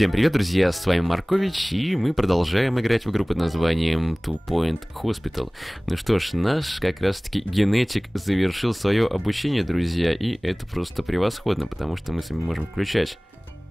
Всем привет, друзья, с вами Маркович, и мы продолжаем играть в игру под названием Two Point Hospital. Ну что ж, наш как раз-таки генетик завершил свое обучение, друзья, и это просто превосходно, потому что мы с вами можем включать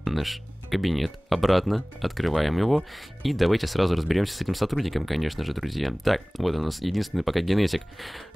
наш кабинет обратно, открываем его, и давайте сразу разберемся с этим сотрудником, конечно же, друзья. Так, вот у нас единственный пока генетик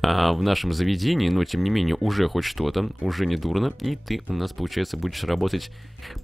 а, в нашем заведении, но тем не менее уже хоть что-то, уже не дурно, и ты у нас, получается, будешь работать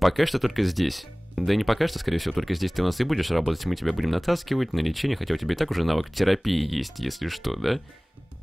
пока что только здесь. Да не пока что, скорее всего, только здесь ты у нас и будешь работать, мы тебя будем натаскивать на лечение, хотя у тебя и так уже навык терапии есть, если что, да?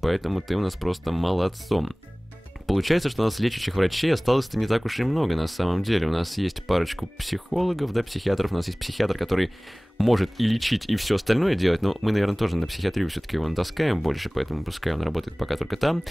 Поэтому ты у нас просто молодцом. Получается, что у нас лечащих врачей осталось-то не так уж и много на самом деле. У нас есть парочку психологов, да, психиатров. У нас есть психиатр, который может и лечить, и все остальное делать, но мы, наверное, тоже на психиатрию все-таки его таскаем больше, поэтому пускай он работает пока только там,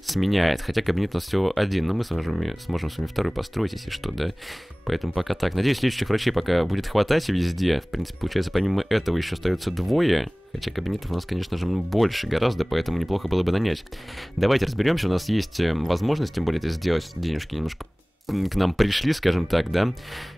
сменяет, хотя кабинет у нас всего один, но мы сможем, сможем с вами второй построить, если что, да, поэтому пока так. Надеюсь, лечащих врачей пока будет хватать везде, в принципе, получается, помимо этого еще остается двое, хотя кабинетов у нас, конечно же, больше гораздо, поэтому неплохо было бы нанять. Давайте разберемся, у нас есть э, возможность, тем более это сделать, денежки немножко к нам пришли, скажем так, да.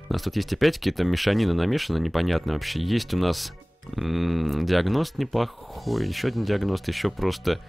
У нас тут есть опять какие-то мешанины намешаны, непонятно вообще. Есть у нас диагност неплохой, еще один диагност, еще просто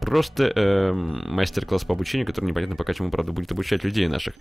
просто э, мастер-класс по обучению, который непонятно пока чему, правда, будет обучать людей наших.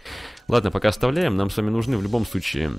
Ладно, пока оставляем, нам с вами нужны в любом случае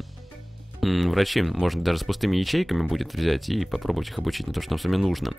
врачи, можно даже с пустыми ячейками будет взять и попробовать их обучить на то, что нам с вами нужно.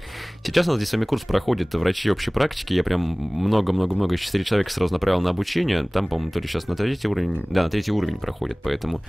Сейчас у нас здесь с вами курс проходит врачи общей практики. Я прям много-много-много, 4 человека сразу направил на обучение. Там, по-моему, то ли сейчас на третий уровень, да, на третий уровень проходит, поэтому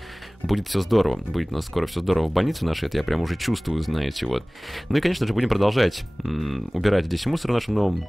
будет все здорово. Будет у нас скоро все здорово в больнице нашей, это я прям уже чувствую, знаете, вот. Ну и, конечно же, будем продолжать убирать здесь мусор в нашем новом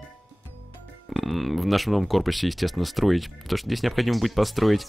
в нашем новом корпусе, естественно, строить. Потому что здесь необходимо будет построить.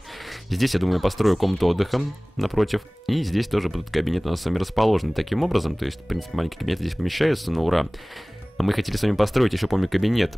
Здесь, я думаю, построю комнату отдыха напротив. И здесь тоже будут кабинеты у нас с вами расположены таким образом. То есть, в принципе, маленькие кабинеты здесь помещаются, но ура. Мы хотели с вами построить, еще помню, кабинет,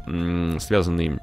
связанный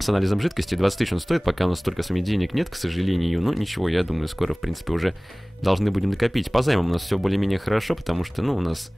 с анализом жидкости. 20 тысяч он стоит, пока у нас столько с вами денег нет, к сожалению. Но ничего, я думаю, скоро, в принципе, уже должны будем накопить. По займам у нас все более-менее хорошо, потому что, ну, у нас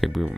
как бы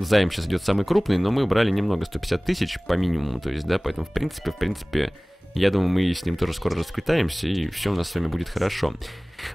займ сейчас идет самый крупный, но мы брали немного, 150 тысяч по минимуму, то есть, да, поэтому, в принципе, в принципе, я думаю, мы с ним тоже скоро расквитаемся, и все у нас с вами будет хорошо.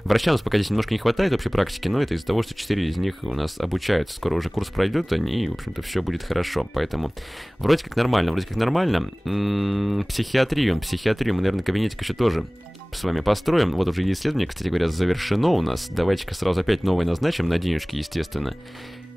Врача у нас пока здесь немножко не хватает общей практики, но это из-за того, что 4 из них у нас обучаются. Скоро уже курс пройдет, они, в общем-то, все будет хорошо. Поэтому вроде как нормально, вроде как нормально. М-м, психиатрию, психиатрию мы, наверное, кабинетик еще тоже с вами построим. Вот уже исследование, кстати говоря, завершено у нас. Давайте-ка сразу опять новое назначим на денежки, естественно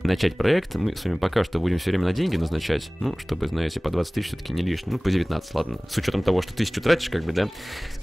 начать проект. Мы с вами пока что будем все время на деньги назначать. Ну, чтобы, знаете, по 20 тысяч все-таки не лишнее. Ну, по 19, ладно. С учетом того, что тысячу тратишь, как бы, да,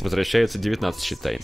возвращается 19, считай.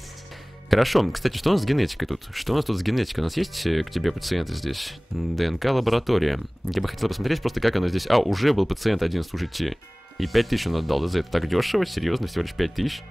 Хорошо. Кстати, что у нас с генетикой тут? Что у нас тут с генетикой? У нас есть э, к тебе пациенты здесь? ДНК-лаборатория. Я бы хотел посмотреть просто, как она здесь... А, уже был пациент один, слушайте. И 5 тысяч он отдал. Да за это так дешево? Серьезно? Всего лишь 5 тысяч?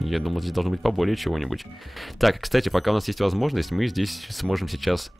Я думал, здесь должно быть поболее чего-нибудь. Так, кстати, пока у нас есть возможность, мы здесь сможем сейчас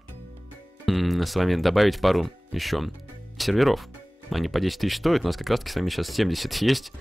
с вами добавить пару еще серверов. Они по 10 тысяч стоят, у нас как раз таки с вами сейчас 70 есть.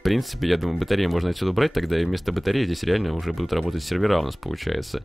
В принципе, я думаю, батареи можно отсюда убрать, тогда и вместо батареи здесь реально уже будут работать сервера у нас получается.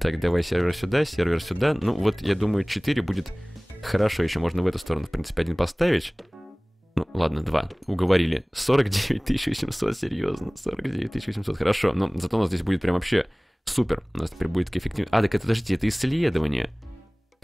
Так, давай сервер сюда, сервер сюда. Ну вот, я думаю, 4 будет хорошо, еще можно в эту сторону, в принципе, один поставить. Ну, ладно, два. Уговорили. 49 800, серьезно. 49 800, хорошо. Но зато у нас здесь будет прям вообще супер. У нас теперь будет эффективно. А, так это, подождите, это исследование.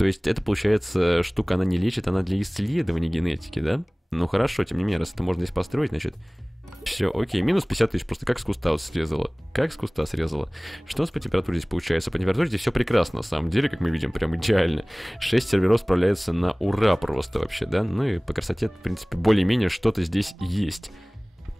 То есть это, получается, штука, она не лечит, она для исследования генетики, да? Ну хорошо, тем не менее, раз это можно здесь построить, значит... Все, окей, минус 50 тысяч, просто как с куста срезала. Как с куста срезала. Что у нас по температуре здесь получается? По температуре здесь все прекрасно, на самом деле, как мы видим, прям идеально. 6 серверов справляются на ура просто вообще, да? Ну и по красоте, в принципе, более-менее что-то здесь есть.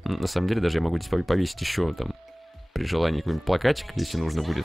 На самом деле, даже я могу здесь повесить еще там при желании какой-нибудь плакатик, если нужно будет.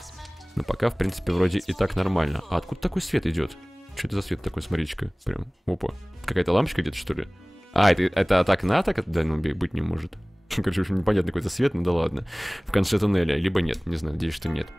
Но пока, в принципе, вроде и так нормально. А откуда такой свет идет? Что это за свет такой, смотрите-ка. Прям, опа. Какая-то лампочка где-то, что ли? А, это, это от окна так? Да, ну, быть не может. Короче, непонятный какой-то свет, ну да ладно. В конце туннеля, либо нет, не знаю, надеюсь, что нет.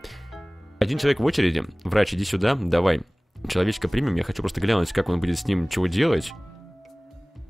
Один человек в очереди. Врач, иди сюда, давай. Человечка примем, я хочу просто глянуть, как он будет с ним, чего делать.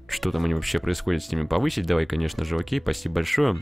Что там они вообще происходит с ними повысить. Давай, конечно же, окей, спасибо большое.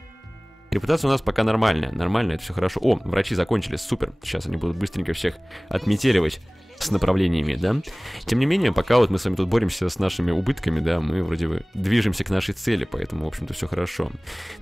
Репутация у нас пока нормальная. Нормально, это все хорошо. О, врачи закончились, супер. Сейчас они будут быстренько всех отметеливать с направлениями, да. Тем не менее, пока вот мы с вами тут боремся с нашими убытками, да, мы вроде бы движемся к нашей цели, поэтому, в общем-то, все хорошо.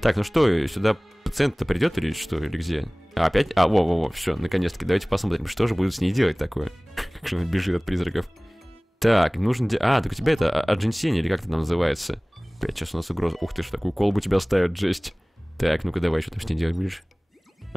Так, ну что, сюда пациент-то придет или что, или где? А, опять? А, во-во-во, все, наконец-таки, давайте посмотрим, что же будет с ней делать такое. Как же она бежит от призраков. Так, нужно... А, так у тебя это Аргентини, или как это называется? Опять сейчас у нас угроза. Ух ты ж, такую колбу тебя ставят, жесть. Так, ну-ка давай, что там с ней делать будешь?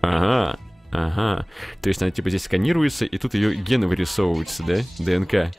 Ага, ага. То есть она типа здесь сканируется, и тут ее гены вырисовываются, да? ДНК.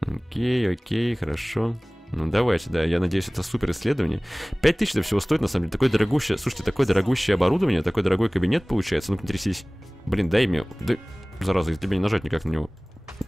Окей, окей, хорошо. Ну давайте, да, я надеюсь, это супер исследование. 5000 это всего стоит, на самом деле. Такое дорогущее, слушайте, такое дорогущее оборудование, такой дорогой кабинет получается. Ну-ка, трясись. Блин, дай мне... Да, зараза, я тебе не нажать никак на него.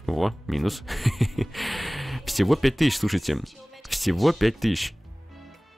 О, минус. Всего 5000, слушайте. Всего 5000.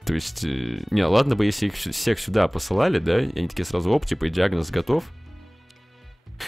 То есть, э, не, ладно бы, если их всех сюда посылали, да, и они такие сразу, оп, типа, диагноз готов.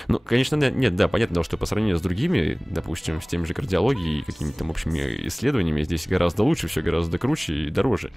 Ну, конечно, нет, да, понятно, что по сравнению с другими, допустим, с теми же кардиологией и какими-то там общими исследованиями, здесь гораздо лучше, все гораздо круче и дороже.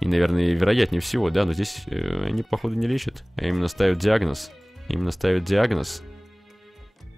И, наверное, вероятнее всего, да, но здесь э, они, походу, не лечат, а именно ставят диагноз. Именно ставят диагноз.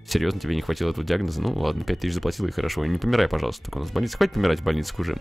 Серьезно, тебе не хватило этого диагноза? Ну, ладно, 5000 заплатил, и хорошо. Не помирай, пожалуйста, только у нас в больнице. Хватит помирать в больницах уже.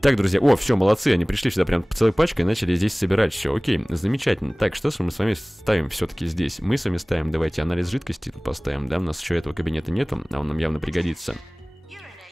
Так, друзья, о, все, молодцы, они пришли сюда прям целой пачкой и начали здесь собирать все. Окей, замечательно. Так, что мы с вами ставим все-таки здесь? Мы с вами ставим, давайте, анализ жидкости тут поставим, да? У нас еще этого кабинета нету, а он нам явно пригодится.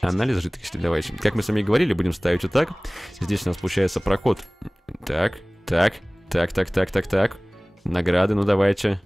Анализ жидкости, давайте. Как мы с вами говорили, будем ставить вот так. Здесь у нас получается проход. Так, так, так, так, так, так, так. Награды, ну давайте.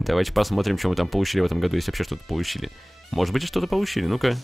Давайте посмотрим, что мы там получили в этом году, если вообще что-то получили. Может быть, и что-то получили, ну-ка.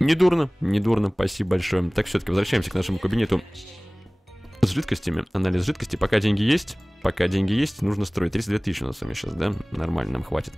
Недурно, недурно, спасибо большое. Так, все-таки возвращаемся к нашему кабинету с жидкостями. Анализ жидкости. Пока деньги есть, пока деньги есть, нужно строить. 32 тысячи у нас с вами сейчас, да? Нормально, нам хватит.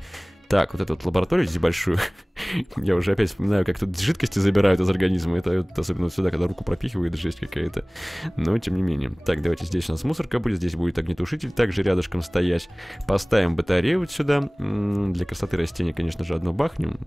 Так, вот эту вот лабораторию здесь большую. Я уже опять вспоминаю, как тут жидкости забирают из организма. Это, это особенно вот сюда, когда руку пропихивает, жесть какая-то. Но, тем не менее. Так, давайте здесь у нас мусорка будет. Здесь будет огнетушитель также рядышком стоять. Поставим батарею вот сюда. Для красоты растения, конечно же, одно бахнем.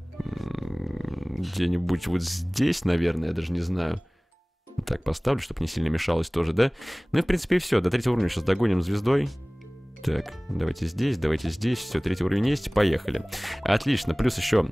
Где-нибудь вот здесь, наверное, я даже не знаю. Так, поставлю, чтобы не сильно мешалось тоже, да? Ну и, в принципе, и все. До третьего уровня сейчас догоним звездой. Так, давайте здесь, давайте здесь. Все, третий уровень есть, поехали. Отлично, плюс еще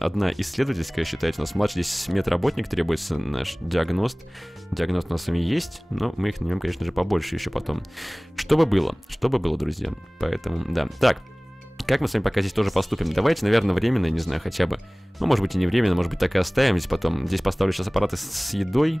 одна исследовательская, считайте, у нас младший здесь медработник требуется, наш диагност. Диагност у нас с вами есть, но мы их наймем, конечно же, побольше еще потом. Что бы было, что бы было, друзья. Поэтому, да. Так, как мы с вами пока здесь тоже поступим? Давайте, наверное, временно, не знаю, хотя бы. Ну, может быть, и не временно, может быть, так и оставим здесь потом. Здесь поставлю сейчас аппараты с едой.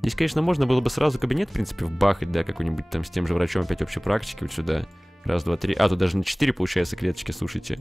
Здесь, конечно, можно было бы сразу кабинет, в принципе, вбахать, да, какой-нибудь там с тем же врачом опять общей практики вот сюда. Раз, два, три. А, тут даже на четыре, получается, клеточки, слушайте.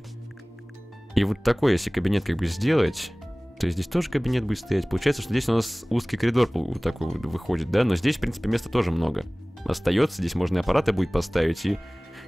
И вот такой, если кабинет как бы сделать, то здесь тоже кабинет будет стоять. Получается, что здесь у нас узкий коридор вот такой выходит, да, но здесь, в принципе, места тоже много. Остается, здесь можно и аппараты будет поставить, и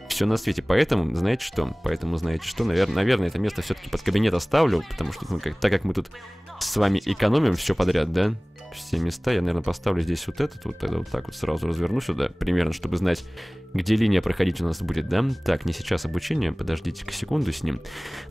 все на свете. Поэтому, знаете что? Поэтому, знаете что? Наверное, наверное это место все-таки под кабинет оставлю, потому что, ну, как, так как мы тут с вами экономим все подряд, да, все места. Я, наверное, поставлю здесь вот этот, вот тогда вот так вот сразу разверну сюда, примерно, чтобы знать, где линия проходить у нас будет, да? Так, не сейчас обучение, подождите-ка секунду с ним.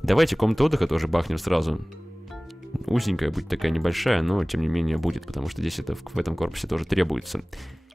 Давайте комнату отдыха тоже бахнем сразу. Узенькая будет такая небольшая, но тем не менее будет, потому что здесь это в, в этом корпусе тоже требуется.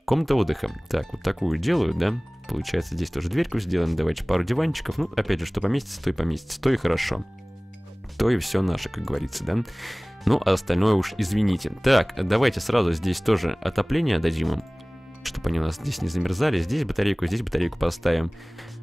Комната отдыха. Так, вот такую делаю, да? Получается, здесь тоже дверьку сделаем. Давайте пару диванчиков. Ну, опять же, что поместится, то и поместится. То и хорошо. То и все наше, как говорится, да? Ну, а остальное уж извините. Так, давайте сразу здесь тоже отопление дадим им. Чтобы они у нас здесь не замерзали. Здесь батарейку, здесь батарейку поставим.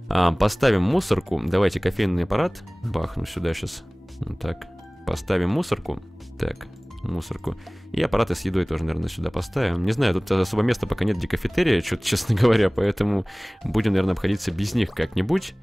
А, поставим мусорку. Давайте кофейный аппарат. Бахну сюда сейчас. Вот так. Поставим мусорку. Так, мусорку. И аппараты с едой тоже, наверное, сюда поставим. Не знаю, тут особо места пока нет для кафетерия, что-то, честно говоря, поэтому будем, наверное, обходиться без них как-нибудь.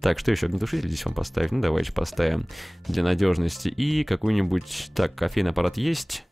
Так, что еще огнетушитель здесь вам поставить? Ну, давайте поставим для надежности. И какой-нибудь... Так, кофейный аппарат есть.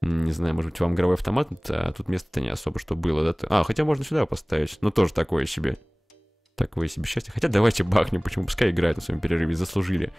Не знаю, может быть, вам игровой автомат? А тут места-то не особо, что было, да? А, хотя можно сюда поставить. Но тоже такое себе. Такое себе счастье. Хотя давайте бахнем, почему пускай играют на своем перерыве. Заслужили.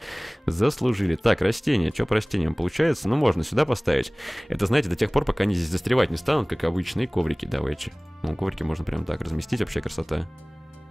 Заслужили. Так, растения. Что по растениям получается? Ну, можно сюда поставить. Это, знаете, до тех пор, пока они здесь застревать не станут, как обычные коврики. Давайте. Ну, коврики можно прям так разместить. Вообще красота.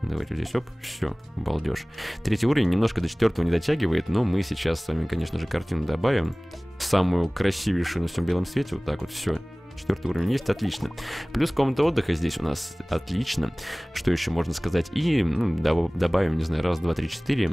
Давайте здесь, оп, все, балдеж. Третий уровень немножко до четвертого не дотягивает, но мы сейчас с вами, конечно же, картину добавим. Самую красивейшую на всем белом свете, вот так вот, все. Четвертый уровень есть, отлично. Плюс комната отдыха здесь у нас отлично. Что еще можно сказать? И ну, добавим, не знаю, раз, два, три, четыре.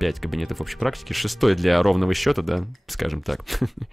5 кабинетов общей практики, шестой для ровного счета, да, скажем так.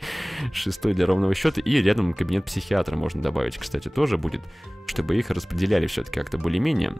шестой для ровного счета, и рядом кабинет психиатра можно добавить, кстати, тоже будет, чтобы их распределяли все-таки как-то более-менее.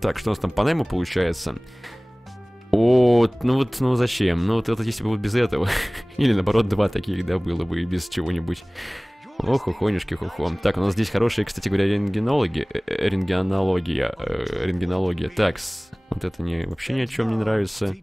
Так, что у нас там по найму получается? О, ну вот, ну зачем? Ну вот это если бы вот без этого. Или наоборот, два таких, да, было бы и без чего-нибудь. Ох, ухонюшки, хухом. Так, у нас здесь хорошие, кстати говоря, рентгенологи. Э, э, рентгенология. Э, рентгенология. Так, вот это не, вообще ни о чем не нравится.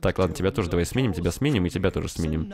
Так, ладно, тебя тоже давай сменим, тебя сменим и тебя тоже сменим.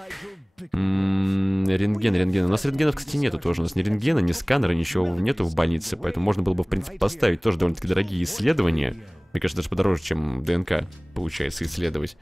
Рентген, рентген. У нас рентгенов, кстати, нету тоже. У нас ни рентгена, ни сканера, ничего нету в больнице. Поэтому можно было бы, в принципе, поставить тоже довольно-таки дорогие исследования. Мне кажется, даже подороже, чем ДНК получается исследовать.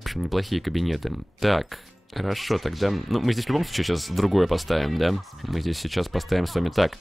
В общем, неплохие кабинеты. Так, хорошо, тогда... Ну, мы здесь в любом случае сейчас другое поставим, да? Мы здесь сейчас поставим с вами так.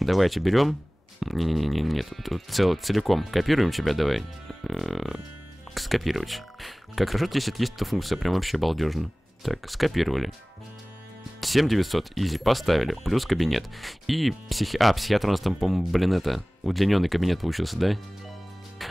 Давайте берем... Не-не-не, нет, цел, целиком копируем тебя, давай. Э -э скопировать. Как хорошо здесь есть эта функция, прям вообще балдежно. Так, скопировали. 7900, изи, поставили, плюс кабинет. И психи... А, психиатр у нас там, по-моему, блин, это, удлиненный кабинет получился, да?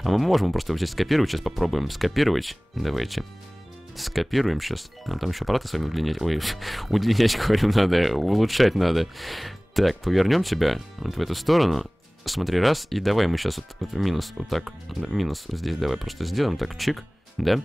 А мы можем просто вот здесь скопировать, сейчас попробуем скопировать. Давайте. Скопируем сейчас. Нам там еще аппараты с вами удлинять. Ой, удлинять, говорю, надо, улучшать надо. Так, повернем тебя вот в эту сторону. Смотри, раз, и давай мы сейчас вот, вот минус, вот так, минус вот здесь давай просто сделаем, так, чик, да?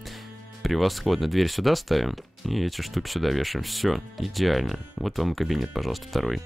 Превосходно. Дверь сюда ставим, и эти штуки сюда вешаем. Все, идеально. Вот вам кабинет, пожалуйста, второй.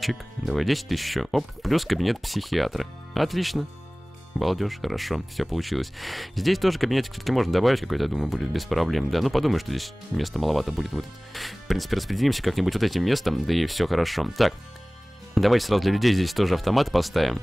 Чик, давай 10 тысяч еще. Оп, плюс кабинет психиатра. Отлично. Балдеж, хорошо, все получилось. Здесь тоже кабинетик все-таки можно добавить какой-то, я думаю, будет без проблем. Да, ну подумай, что здесь места маловато будет. Вот. В принципе, распределимся как-нибудь вот этим местом, да и все хорошо. Так, давайте сразу для людей здесь тоже автомат поставим.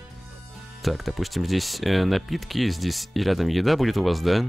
Так, допустим, здесь э, напитки, здесь и рядом еда будет у вас, да?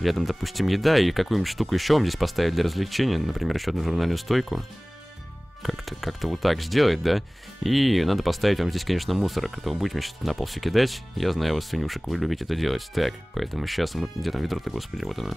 Рядом, допустим, еда и какую-нибудь штуку еще вам здесь поставить для развлечения, например, еще одну журнальную стойку. Как-то как вот так сделать, да? И надо поставить вам здесь, конечно, мусорок. А то вы будете сейчас на пол все кидать. Я знаю вас, свинюшек, вы любите это делать. Так, поэтому сейчас мы... Где там ведро-то, господи, вот оно.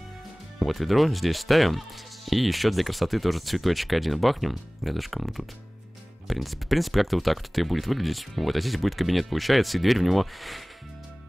Вот ведро, здесь ставим. И еще для красоты тоже цветочек один бахнем. Рядышком тут. В принципе, принципе как-то вот так вот это и будет выглядеть. Вот, а здесь будет кабинет, получается, и дверь в него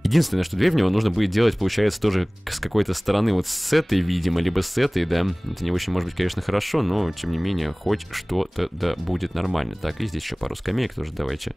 Единственное, что дверь в него нужно будет делать, получается, тоже с какой-то стороны вот с этой, видимо, либо с этой, да. Это не очень, может быть, конечно, хорошо, но, тем не менее, хоть что-то да будет нормально. Так, и здесь еще пару скамеек тоже давайте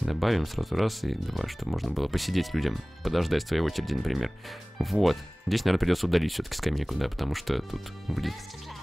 добавим сразу раз и два, чтобы можно было посидеть людям, подождать своей очереди, например. Вот. Здесь, наверное, придется удалить все-таки скамейку, да, потому что тут будет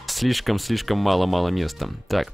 слишком-слишком мало-мало места. Так.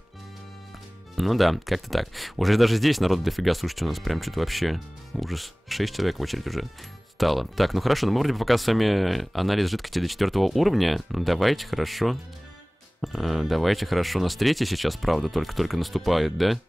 Ну да, как-то так. Уже даже здесь народ дофига, слушайте, у нас прям что-то вообще Ужас. 6 человек в очередь уже стало. Так, ну хорошо, ну мы вроде пока с вами анализ жидкости до четвертого уровня. Ну давайте, хорошо. Э, давайте, хорошо. У нас третий сейчас, правда, только-только наступает, да?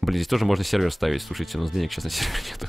Блин, здесь тоже можно сервер ставить. Слушайте, у нас денег сейчас на сервер нету.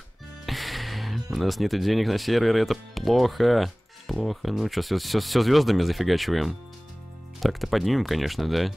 У нас нету денег на сервер, это плохо. Плохо. Ну что, все, все звездами зафигачиваем. Так-то поднимем, конечно, да?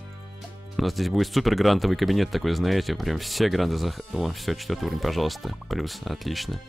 У нас здесь будет супер грантовый кабинет такой, знаете, прям все гранты за... О, все, четвертый уровень, пожалуйста. Плюс, отлично.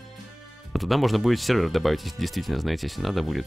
Но туда можно будет сервер добавить, если действительно, знаете, если надо будет.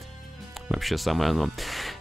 Вообще самое оно.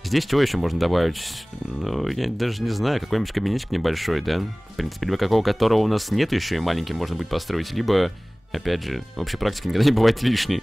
Здесь чего еще можно добавить? Ну, я даже не знаю, какой-нибудь кабинетик небольшой, да? В принципе, либо какого которого у нас нет еще и маленький можно будет построить, либо, опять же, общей практики никогда не бывает лишней.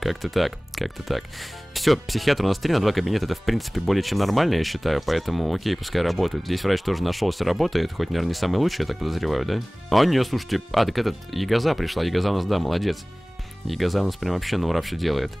Как-то так, как-то так. Все, психиатр у нас 3 на 2 кабинета, это в принципе более чем нормально, я считаю, поэтому окей, пускай работает. Здесь врач тоже нашелся, работает, хоть, наверное, не самый лучший, я так подозреваю, да? А, нет, слушайте, а, так этот, Ягоза пришла, Ягоза у нас, да, молодец. Ягоза у нас прям вообще на ура все делает.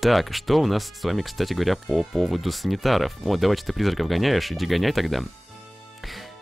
Так, что у нас с вами, кстати говоря, по поводу санитаров? О, давайте ты призраков гоняешь, иди гоняй тогда.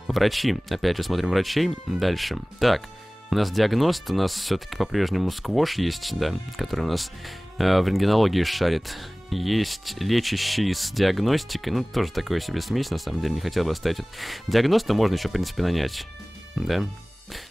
Врачи, опять же, смотрим врачей. Дальше. Так, у нас диагност, у нас все-таки по-прежнему сквош есть, да, который у нас Э, в рентгенологии шарит. Есть лечащий с диагностикой. Ну, тоже такое себе смесь, на самом деле, не хотел бы оставить. Диагноста можно еще, в принципе, нанять. Да?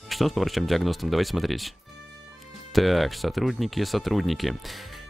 Что у нас по врачам-диагностам? Давайте смотреть. Так, сотрудники, сотрудники.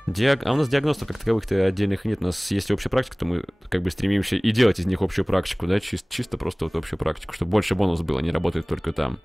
Диаг... А у нас диагностов как таковых-то отдельных нет. У нас есть общая практика, то мы как бы стремимся и делать из них общую практику, да, Чис... чисто просто вот общую практику, чтобы больше бонус было, они работают только там.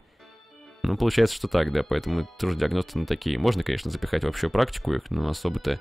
Ну, получается, что так, да, поэтому тоже диагносты на такие. Можно, конечно, запихать в общую практику их, но особо-то...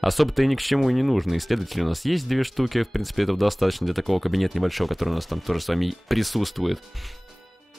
Особо-то и ни к чему и не нужно. Исследователи у нас есть две штуки, в принципе, этого достаточно для такого кабинета небольшого, который у нас там тоже с вами присутствует.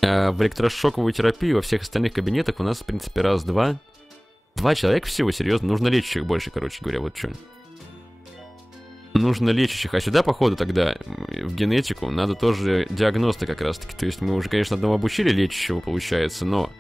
А в электрошоковую терапию во всех остальных кабинетах у нас, в принципе, раз-два. Два человека всего, серьезно, нужно лечащих больше, короче говоря, вот что. Нужно лечащих. А сюда, походу, тогда в генетику надо тоже диагноста как раз-таки. То есть мы уже, конечно, одного обучили лечащего, получается, но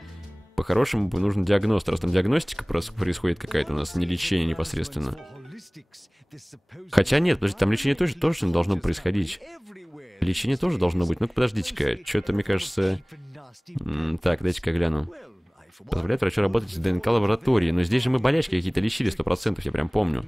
по-хорошему нужно диагност. Раз там диагностика просто происходит какая-то у нас, не лечение непосредственно. Хотя нет, подожди, там лечение тоже, тоже должно происходить. Лечение тоже должно быть. Ну-ка, подождите-ка, что-то, мне кажется... так, дайте-ка гляну. Позволяет врачу работать в ДНК-лаборатории. Но здесь же мы болячки какие-то лечили, сто процентов, я прям помню.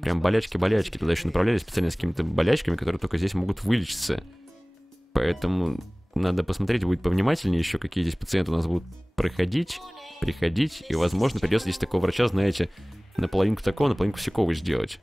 Прям болячки-болячки. Туда еще направляли специально с какими-то болячками, которые только здесь могут вылечиться. Поэтому надо посмотреть, будет повнимательнее еще, какие здесь пациенты у нас будут проходить, приходить. И, возможно, придется здесь такого врача, знаете, наполовинку такого, наполовинку всякого сделать.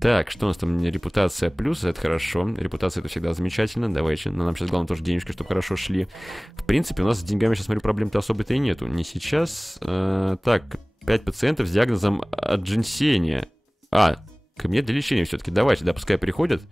Так, что у нас там? Репутация плюс, это хорошо. Репутация это всегда замечательно. Давайте. Но нам сейчас главное тоже денежки, чтобы хорошо шли. В принципе, у нас с деньгами, сейчас смотрю, проблем-то особо-то и нету. Не сейчас. Э, так, 5 пациентов с диагнозом отженсения. А, ко мне для лечения все-таки. Давайте, да, пускай приходят.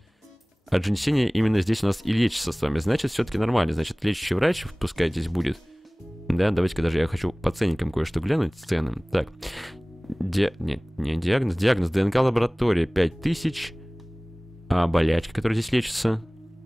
Отженсение именно здесь у нас и лечится с вами. Значит, все-таки нормально. Значит, лечащий врач, пускай здесь будет. Да, давайте-ка даже я хочу по ценникам кое-что глянуть, цены. Так, Ди... Нет, не диагноз. Диагноз ДНК-лаборатория 5000. А болячка, которая здесь лечится.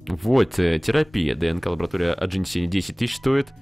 Вот, э, терапия. ДНК-лаборатория Аджинсини 10 тысяч стоит.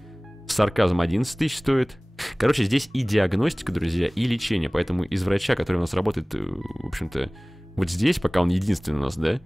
Сарказм 11 тысяч стоит. Короче, здесь и диагностика, друзья, и лечение. Поэтому из врача, который у нас работает, э, в общем-то, вот здесь, пока он единственный у нас, да?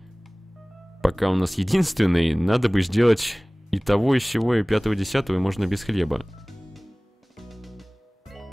Пока у нас единственный, надо бы сделать и того, и всего, и пятого, десятого, и можно без хлеба.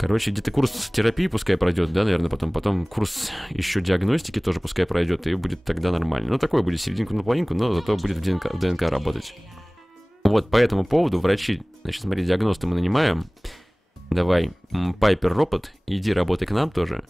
Короче, где-то курс терапии пускай пройдет, да, наверное, потом. Потом курс еще диагностики тоже пускай пройдет, и будет тогда нормально. Ну, такой будет серединку на половинку, но зато будет в ДНК, в ДНК работать. Вот, по этому поводу врачи, значит, смотри, диагносты мы нанимаем. Давай, Пайпер Робот, иди работай к нам тоже.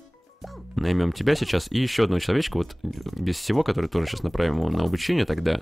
Наймем тебя сейчас и еще одного человечка, вот без всего, который тоже сейчас направим его на обучение тогда.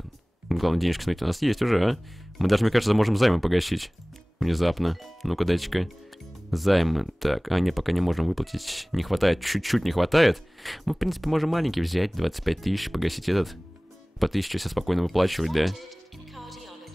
Главное, денежки, смотрите, у нас есть уже, а? Мы даже, мне кажется, можем займы погасить. Внезапно. Ну-ка, дайте-ка. Займы. Так, а, не, пока не можем выплатить. Не хватает, чуть-чуть не хватает. Мы, в принципе, можем маленький взять, 25 тысяч, погасить этот. По тысяче все спокойно выплачивать, да?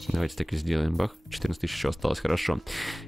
Давайте так и сделаем. Бах, 14 тысяч еще осталось, хорошо.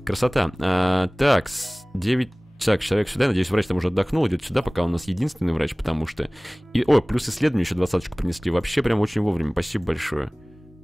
Красота. А, так, 9 так, человек сюда, надеюсь, врач там уже отдохнул, идет сюда, пока у нас единственный врач, потому что... И, о, плюс исследование еще двадцаточку принесли, вообще прям очень вовремя, спасибо большое.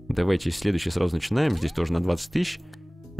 Давайте следующий сразу начинаем, здесь тоже на 20 тысяч.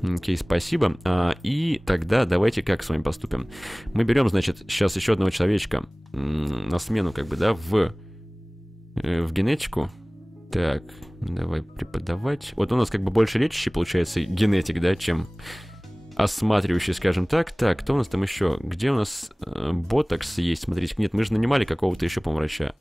Окей, спасибо. А, и тогда давайте как с вами поступим. Мы берем, значит, сейчас еще одного человечка на смену, как бы, да, в, э, в генетику. Так, давай преподавать. Вот у нас как бы больше лечащий, получается, генетик, да, чем осматривающий, скажем так. Так, кто у нас там еще? Где у нас э, ботокс есть? Смотрите, нет, мы же нанимали какого-то еще, по врача.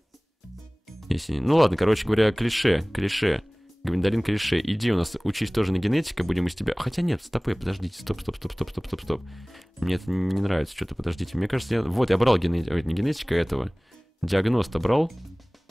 Если... Ну ладно, короче говоря, клише, клише. Гвиндолин Клише, иди у нас учись тоже на генетика, будем из тебя... Хотя нет, стопы, подождите, стоп, стоп, стоп, стоп, стоп, стоп, стоп. Мне это не нравится, что-то, подождите. Мне кажется, я... Вот, я брал генетика, не генетика этого. Диагноста брал.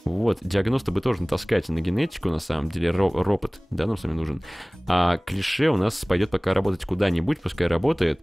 Вот, диагноста бы тоже натаскать на генетику, на самом деле, ро- робот, да, нам с вами нужен. А клише у нас пойдет пока работать куда-нибудь, пускай работает.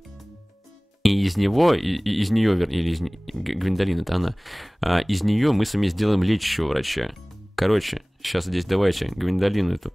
И из него, и, и из нее, или из Гвиндолин, это она, а, из нее мы с вами сделаем лечащего врача. Короче, сейчас здесь давайте Гвиндолину эту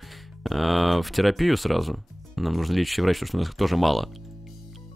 э, в терапию сразу. Нам нужен лечащий врач, потому что у нас их тоже мало.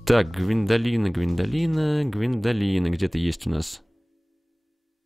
Так, Гвиндолина, Гвиндолина, Гвиндолина. Где-то есть у нас.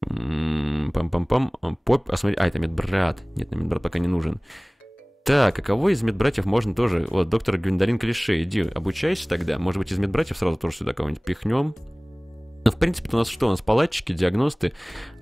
Пам-пам-пам. Поп... А смотри, а, это медбрат. Нет, на медбрат пока не нужен. Так, а кого из медбратьев можно тоже? Вот, доктор Гвиндолин Клише, иди, обучайся тогда. Может быть, из медбратьев сразу тоже сюда кого-нибудь пихнем. Ну, в принципе, у нас что? У нас палатчики, диагносты,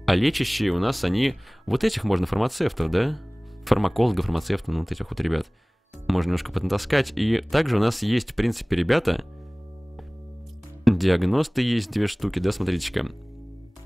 а лечащие у нас они... Вот этих можно фармацевтов, да? Фармакологов, фармацевтов, ну, вот этих вот ребят. Можно немножко потаскать. И также у нас есть, в принципе, ребята... Диагносты есть две штуки, да, смотрите-ка.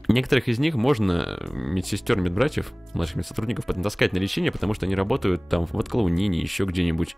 Некоторых из них можно, медсестер, медбратьев, младших медсотрудников, потаскать на лечение, потому что они работают там в отклоунине, еще где-нибудь.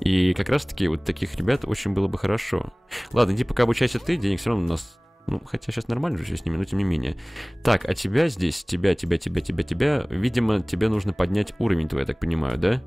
И как раз-таки вот таких ребят очень было бы хорошо. Ладно, иди пока обучайся ты, денег все равно у нас ну, хотя сейчас нормально же с ними, но тем не менее. Так, а тебя здесь, тебя, тебя, тебя, тебя, тебя, видимо, тебе нужно поднять уровень твой, я так понимаю, да?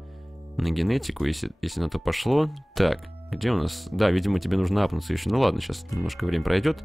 На генетику, если, если на то пошло. Так, где у нас? Да, видимо, тебе нужно апнуться еще. Ну ладно, сейчас немножко время пройдет.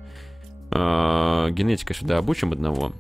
А, генетика сюда обучим одного.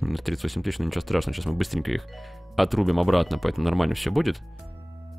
38 тысяч, но ничего страшного, сейчас мы быстренько их отрубим обратно, поэтому нормально все будет.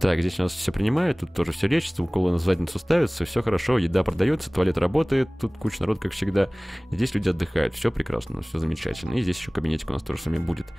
Так, здесь у нас все принимают, тут тоже все лечится, уколы на задницу ставятся, все хорошо, еда продается, туалет работает, тут куча народ, как всегда. Здесь люди отдыхают, все прекрасно, все замечательно. И здесь еще кабинетик у нас тоже с вами будет.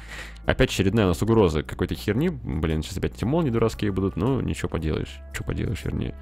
Опять очередная у нас угроза какой-то херни. Блин, сейчас опять эти молнии дурацкие будут, но ничего поделаешь. Что поделаешь, вернее.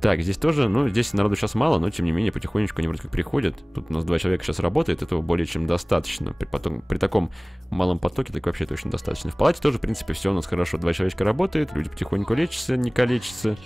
Так, здесь тоже, ну, здесь народу сейчас мало, но тем не менее потихонечку они вроде как приходят. Тут у нас два человека сейчас работает, этого более чем достаточно. При, потом, при таком малом потоке так вообще точно достаточно. В палате тоже, в принципе, все у нас хорошо. Два человечка работает, люди потихоньку лечатся, не калечатся.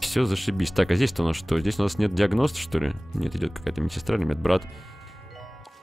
Все зашибись. Так, а здесь-то у нас что? Здесь у нас нет диагноста, что ли? Нет, идет какая-то медсестра или медбрат.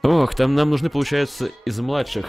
Ох, там нам нужны, получается, из младших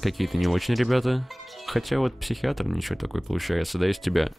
какие-то не очень ребята. Хотя вот психиатр ничего такой получается, да, из тебя.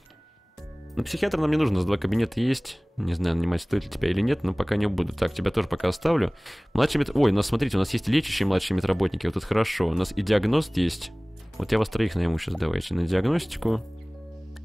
Ну, психиатр нам не нужен, у нас два кабинета есть. Не знаю, нанимать стоит ли тебя или нет, но пока не буду. Так, тебя тоже пока оставлю. Младший мед... Ой, у нас, смотрите, у нас есть лечащие младшие медработники, вот это хорошо. У нас и диагност есть. Вот я вас троих найму сейчас, давайте, на диагностику.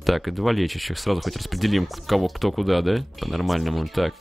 Так, и два лечащих. Сразу хоть распределим, кого кто куда, да? По-нормальному. Так,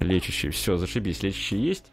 лечащие. Все, зашибись, лечащие есть.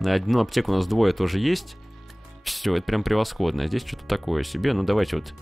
На одну аптеку у нас двое тоже есть. Все, это прям превосходно. А здесь что-то такое себе. Ну, давайте вот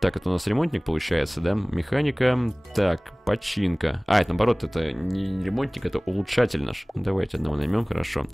так, это у нас ремонтник получается, да? Механика. Так, починка. А, это наоборот, это не ремонтник, это улучшатель наш. Давайте одного наймем, хорошо.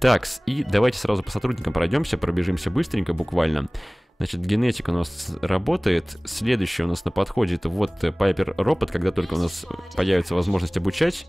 Так, и давайте сразу по сотрудникам пройдемся, пробежимся быстренько буквально. Значит, генетика у нас работает. Следующее у нас на подходе это вот Пайпер Робот, когда только у нас появится возможность обучать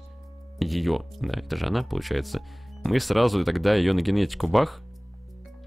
ее, да, это же она, получается. Мы сразу тогда ее на генетику бах.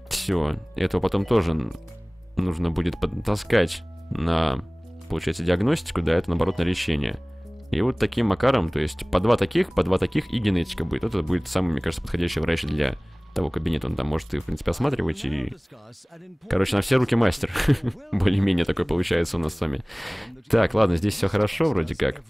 Все, этого потом тоже нужно будет подтаскать на, получается, диагностику, да, это, наоборот, на лечение. И вот таким макаром, то есть по два таких, по два таких и генетика будет. Это будет самый, мне кажется, подходящий врач для того кабинета. Он там может и, в принципе, осматривать и... Короче, на все руки мастер. Более-менее такой получается у нас с вами. Так, ладно, здесь все хорошо вроде как.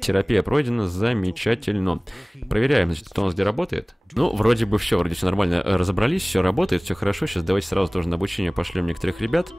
Терапия пройдена, замечательно. Проверяем, значит, кто у нас где работает. Ну, вроде бы все, вроде все нормально разобрались, все работает, все хорошо. Сейчас давайте сразу тоже на обучение пошлем некоторых ребят.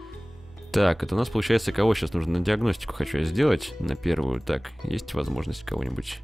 Так, это у нас получается кого сейчас нужно? На диагностику хочу я сделать, на первую. Так, есть возможность кого-нибудь?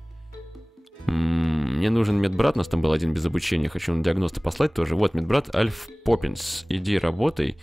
Мне нужен медбрат, у нас там был один без обучения, хочу на диагноста послать тоже. Вот, медбрат Альф Поппинс, иди работай.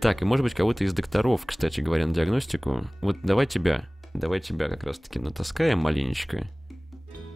Так, и может быть кого-то из докторов, кстати говоря, на диагностику. Вот давай тебя, давай тебя как раз-таки натаскаем маленечко.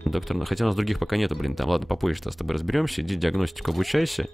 Доктор, ну хотя у нас других пока нету, блин, там, ладно, попозже с тобой разберемся, иди диагностику обучайся.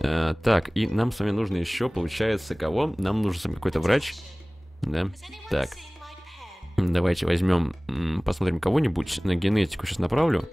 Э, так, и нам с вами нужно еще, получается, кого? Нам нужен с вами какой-то врач. Да? Так. Давайте возьмем, посмотрим кого-нибудь. На генетику сейчас направлю.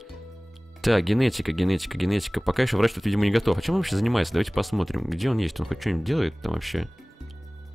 Так, генетика, генетика, генетика. Пока еще врач тут, видимо, не готов. А чем он вообще занимается? Давайте посмотрим, где он есть. Он хоть что-нибудь делает там вообще?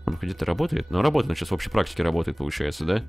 Он где-то работает? Ну, работает, он сейчас в общей практике работает, получается, да?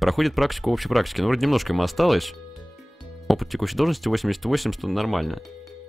Проходит практику в общей практике. Ну, вроде немножко ему осталось. Опыт текущей должности 88, что нормально.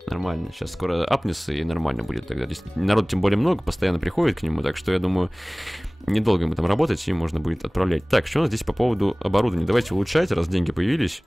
Нормально. Сейчас скоро апнется и нормально будет тогда. Здесь народ тем более много, постоянно приходит к нему, так что я думаю, недолго ему там работать, и можно будет отправлять. Так, что у нас здесь по поводу оборудования? Давайте улучшать, раз деньги появились.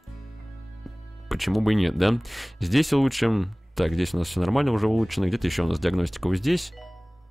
Почему бы и нет, да? Здесь улучшим. Так, здесь у нас все нормально уже улучшено. Где-то еще у нас диагностика вот здесь.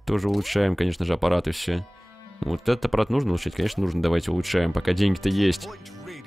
Тоже улучшаем, конечно же, аппараты все. Вот этот аппарат нужно улучшить? Конечно, нужно. Давайте улучшаем, пока деньги-то есть.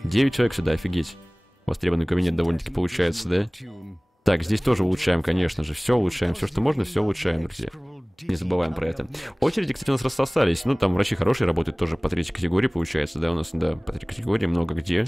9 человек сюда, офигеть. Востребованный кабинет довольно-таки получается, да? Так, здесь тоже улучшаем, конечно же. Все улучшаем. Все, что можно, все улучшаем, друзья. Не забываем про это. Очереди, кстати, у нас рассосались. Ну, там врачи хорошие работают тоже по третьей категории, получается, да, у нас, да, по третьей категории много где.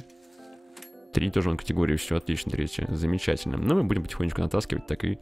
Три тоже он категории, все отлично, третья. Замечательно. Но мы будем потихонечку натаскивать, так и,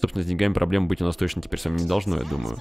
собственно, с деньгами проблем быть у нас точно теперь с вами не должно, я думаю.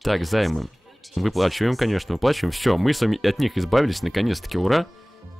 Так, займы. Выплачиваем, конечно, выплачиваем. Все, мы с вами от них избавились, наконец-таки, ура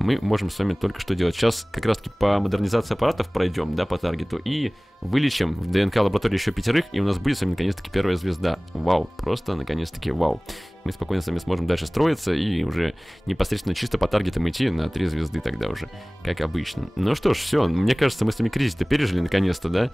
мы можем с вами только что делать. Сейчас как раз-таки по модернизации аппаратов пройдем, да, по таргету, и вылечим в ДНК лаборатории еще пятерых, и у нас будет с вами наконец-таки первая звезда. Вау, просто наконец-таки вау. Мы спокойно с вами сможем дальше строиться и уже непосредственно чисто по таргетам идти на три звезды тогда уже, как обычно. Ну что ж, все, мне кажется, мы с вами кризис-то пережили наконец-то, да?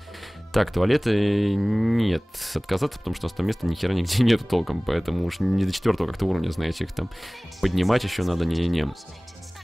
Так, туалеты нет, отказаться, потому что у нас там места ни хера нигде нету толком, поэтому уж не до четвертого как-то уровня, знаете, их там поднимать еще надо, не-не-не.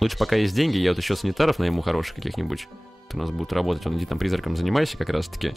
Лучше пока есть деньги, я вот еще санитаров найму хороших каких-нибудь. У нас будет работать, он иди там призраком занимайся как раз-таки.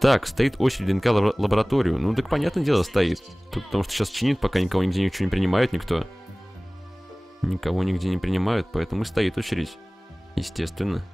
Так, стоит очередь ДНК лабораторию. Ну, так понятное дело стоит. Тут потому что сейчас чинит, пока никого нигде ничего не принимают никто. Никого нигде не принимают, поэтому и стоит очередь. Естественно.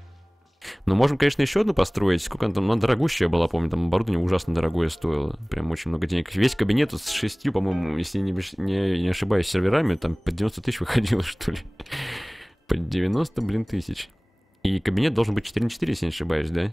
Но можем, конечно, еще одну построить. Сколько она там, она дорогущая была, помню, там оборудование ужасно дорогое стоило. Прям очень много денег. Весь кабинет с шестью, по-моему, если не, не, не ошибаюсь, серверами, там по 90 тысяч выходило, что ли. По 90, блин, тысяч. И кабинет должен быть 4 на 4, если не ошибаюсь, да?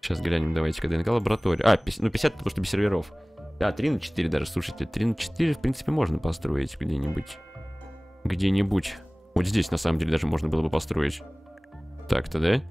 Сейчас глянем, давайте-ка, ДНК лаборатория. А, 50, ну 50, потому что без серверов. Да, 3 на 4 даже, слушайте. 3 на 4, в принципе, можно построить где-нибудь. Где-нибудь. Вот здесь, на самом деле, даже можно было бы построить. Так-то, да?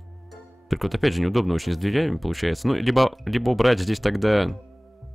Только вот опять же неудобно очень с дверями получается. Ну, либо, либо убрать здесь тогда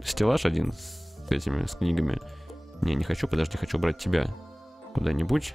стеллаж один с этими, с книгами. Не, не хочу, подожди, хочу убрать тебя. Куда-нибудь.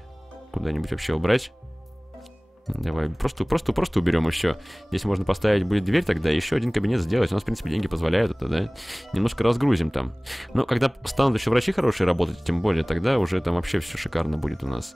Куда-нибудь вообще убрать. Давай, просто, просто, просто уберем еще. Если можно поставить будет дверь, тогда еще один кабинет сделать. У нас, в принципе, деньги позволяют это, да? Немножко разгрузим там. Но когда станут еще врачи хорошие работать, тем более, тогда уже там вообще все шикарно будет у нас.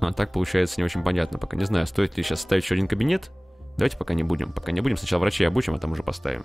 А так получается не очень понятно пока. Не знаю, стоит ли сейчас ставить еще один кабинет. Давайте пока не будем. Пока не будем. Сначала врачей обучим, а там уже поставим.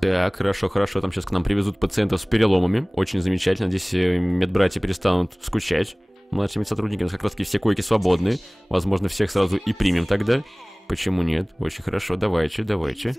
Так, хорошо, хорошо. Там сейчас к нам привезут пациентов с переломами. Очень замечательно. Здесь э, медбратья перестанут скучать. Младшими сотрудниками как раз таки все койки свободны. Возможно, всех сразу и примем тогда. Почему нет? Очень хорошо, давайте, давайте.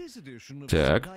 Так.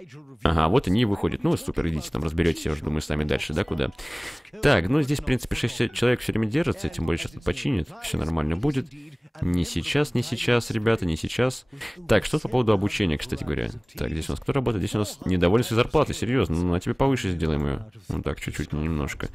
Ага, вот они и выходят. Ну, супер, идите там, разберетесь, я уже думаю, сами дальше, да, куда? Так, ну, здесь, в принципе, 6 человек все время держатся, тем более сейчас тут починят, все нормально будет. Не сейчас, не сейчас, ребята, не сейчас. Так, что по поводу обучения, кстати говоря. Так, здесь у нас кто работает? Здесь у нас недовольны своей зарплаты, серьезно. Ну, а тебе повыше сделаем ее. Вот так, чуть-чуть, немножко.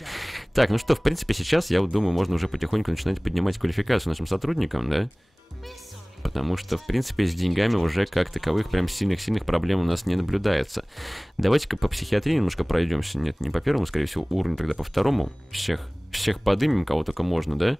Так, ну что, в принципе, сейчас, я вот думаю, можно уже потихоньку начинать поднимать квалификацию нашим сотрудникам, да? потому что, в принципе, с деньгами уже как таковых прям сильных-сильных проблем у нас не наблюдается. Давайте-ка по психиатрии немножко пройдемся. Нет, не по первому, скорее всего, уровню, тогда по второму. Всех, всех подымем, кого только можно, да?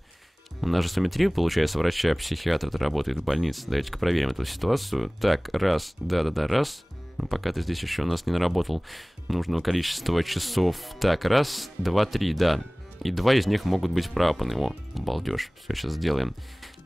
У нас же с вами три, получается, врача-психиатра работает в больнице. Давайте-ка проверим эту ситуацию. Так, раз, да-да-да, раз. Ну, пока ты здесь еще у нас не наработал нужного количества часов. Так, раз, два, три, да. И два из них могут быть пропаны. О, балдеж. Все, сейчас сделаем.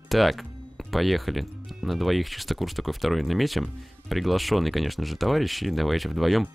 Так, Поехали. На двоих чисто курс такой второй наметим. Приглашенный, конечно же, товарищи. Давайте вдвоем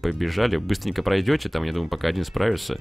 побежали. Быстренько пройдете, там, я думаю, пока один справится.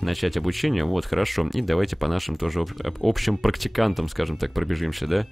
Начать обучение. Вот, хорошо. И давайте по нашим тоже об, общим практикантам, скажем так, пробежимся, да?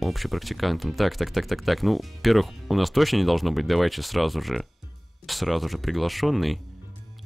Общепрактикантам. Так, так, так, так, так. Ну, первых у нас точно не должно быть. Давайте сразу же, сразу же приглашенный.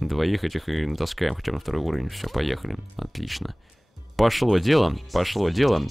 Двоих этих и натаскаем хотя бы на второй уровень. Все, поехали. Отлично. Пошло дело, пошло дело.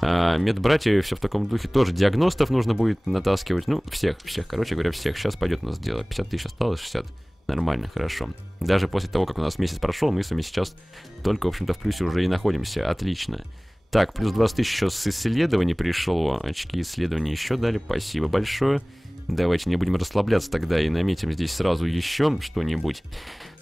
А, медбратья все в таком духе тоже. Диагностов нужно будет натаскивать. Ну, всех, всех, короче говоря, всех. Сейчас пойдет у нас дело. 50 тысяч осталось, 60. Нормально, хорошо. Даже после того, как у нас месяц прошел, мы с вами сейчас только, в общем-то, в плюсе уже и находимся. Отлично. Так, плюс 20 тысяч еще с исследований пришло. Очки исследований еще дали. Спасибо большое. Давайте не будем расслабляться тогда и наметим здесь сразу еще что-нибудь.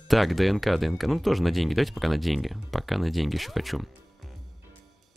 Так, ДНК, ДНК. Ну, тоже на деньги. Давайте пока на деньги. Пока на деньги еще хочу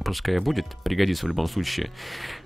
пускай будет, пригодится в любом случае.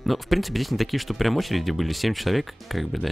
Но, в принципе, здесь не такие, что прям очереди были, 7 человек, как бы, да.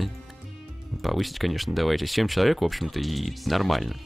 Повысить, конечно, давайте. 7 человек, в общем-то, и нормально.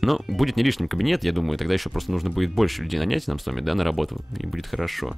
Но будет не лишним кабинет, я думаю, тогда еще просто нужно будет больше людей нанять нам с вами, да, на работу, и будет хорошо.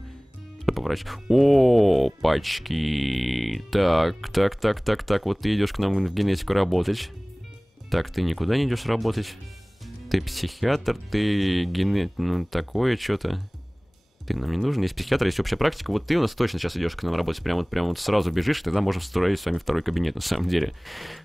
Что по? О, пачки. Так, так, так, так, так, вот ты идешь к нам в генетику работать. Так, ты никуда не идешь работать. Ты психиатр, ты генет... Ну, такое что-то ты нам не нужен, есть психиатр, есть общая практика, вот ты у нас точно сейчас идешь к нам работать, прям вот, прям вот сразу бежишь, тогда можем встроить с вами второй кабинет, на самом деле.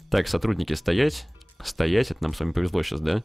Так, сотрудники, стоять, стоять, это нам с вами повезло сейчас, да?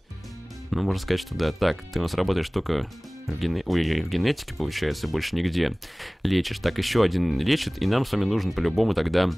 Ну, можно сказать, что да. Так, ты у нас работаешь только в, гене... Ой, в генетике, получается, больше нигде лечишь. Так, еще один лечит, и нам с вами нужен по-любому тогда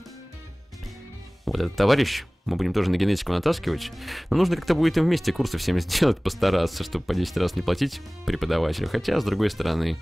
вот этот товарищ. Мы будем тоже на генетику натаскивать. Но нужно как-то будет им вместе курсы всем сделать, постараться, чтобы по 10 раз не платить преподавателю. Хотя, с другой стороны,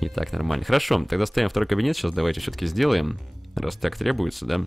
и так нормально. Хорошо, тогда ставим второй кабинет. Сейчас давайте все-таки сделаем. Раз так требуется, да?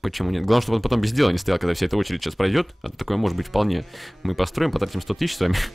Почему нет? Главное, чтобы он потом без дела не стоял, когда вся эта очередь сейчас пройдет. А то такое может быть вполне. Мы построим, потратим 100 тысяч с вами.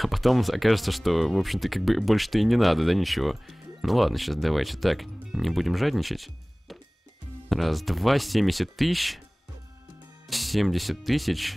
А потом окажется, что, в общем-то, как бы больше-то и не надо, да, ничего. Ну ладно, сейчас давайте. Так, не будем жадничать. Раз, два, 70 тысяч. 70 тысяч.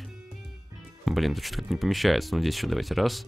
Блин, тут что-то не помещается. Ну, здесь еще давайте. Раз.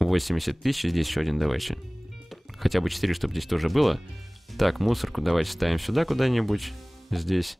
80 тысяч. Здесь еще один давайте хотя бы 4, чтобы здесь тоже было. Так, мусорку давайте ставим сюда куда-нибудь. Здесь.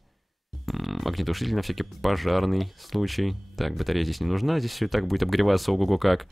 Огнетушитель на всякий пожарный случай. Так, батарея здесь не нужна. Здесь все и так будет обгреваться ого-го как.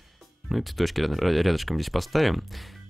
Ну и рядом, рядышком здесь поставим.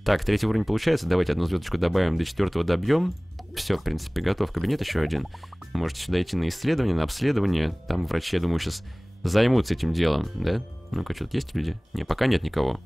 Так, третий уровень получается. Давайте одну звездочку добавим, до четвертого добьем. Все, в принципе, готов. Кабинет еще один. Можете сюда идти на исследование, на обследование. Там врачи, я думаю, сейчас займутся этим делом, да? Ну-ка, что-то есть люди? Не, пока нет никого.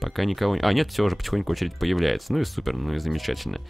Пока никого... А, нет, все уже потихоньку очередь появляется. Ну и супер, ну и замечательно.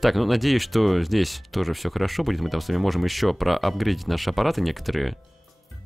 Так, ну надеюсь, что здесь тоже все хорошо будет. Мы там с вами можем еще проапгрейдить наши аппараты некоторые.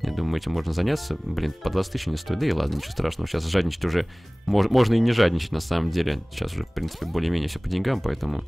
Я думаю, этим можно заняться. Блин, по 20 тысяч не стоит. Да и ладно, ничего страшного. Сейчас жадничать уже... Мож... Можно и не жадничать на самом деле. Сейчас уже, в принципе, более-менее все по деньгам, поэтому...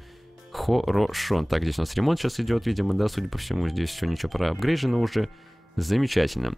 Хорошо. Так, здесь у нас ремонт сейчас идет, видимо, да, судя по всему. Здесь все ничего проапгрейжено уже. Замечательно.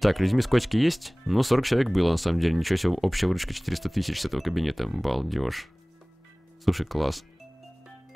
Так, людьми скотчки есть? Ну, 40 человек было, на самом деле. Ничего себе, общая выручка 400 тысяч с этого кабинета. Балдеж. Слушай, класс.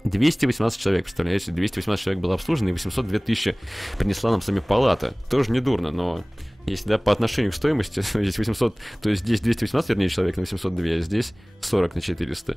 218 человек, представляете? 218 человек было обслужено, и 802 тысячи принесла нам сами палата. Тоже не дурно, но если, да, по отношению к стоимости, здесь 800, то есть здесь 218, вернее, человек на 802, а здесь 40 на 400.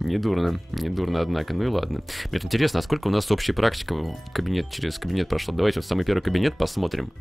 Недурно, недурно, однако. Ну и ладно. Мне интересно, а сколько у нас общей практика в кабинет через кабинет прошла? Давайте вот самый первый кабинет посмотрим.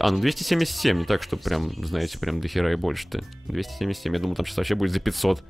А, ну 277, не так, что прям, знаете, прям до хера и больше-то. 277, я думал, там сейчас вообще будет за 500.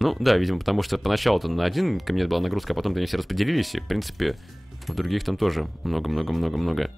Ну, да, видимо, потому что поначалу-то на один кабинет была нагрузка, а потом-то они все распределились, и, в принципе, в других там тоже много-много-много-много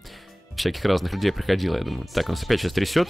всяких разных людей приходило, я думаю. Так, нас опять сейчас трясет.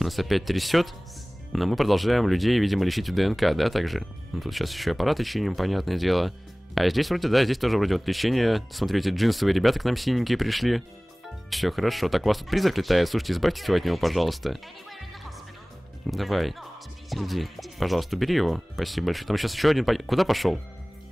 Нас опять трясет. Но мы продолжаем людей, видимо, лечить в ДНК, да, также? Ну, тут сейчас еще аппараты чиним, понятное дело. А здесь вроде, да, здесь тоже вроде вот лечение. Смотрите, джинсовые ребята к нам синенькие пришли. Все хорошо. Так, у вас тут призрак летает. Слушайте, избавьтесь его от него, пожалуйста. Давай. Иди. Пожалуйста, убери его. Спасибо большое. Там сейчас еще один... Куда пошел?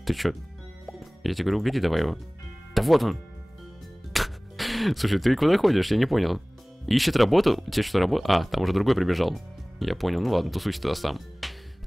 Ты что? Я тебе говорю, убери давай его. Да вот он. Слушай, ты куда ходишь? Я не понял. Ищет работу? Те, что работа... А, там уже другой прибежал. Я понял. Ну ладно, тусуйся тогда сам.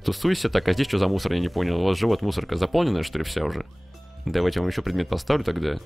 Тусуйся. Так, а здесь что за мусор? Я не понял. У вас живот мусорка заполненная, что ли, вся уже? Давайте я вам еще предмет поставлю тогда.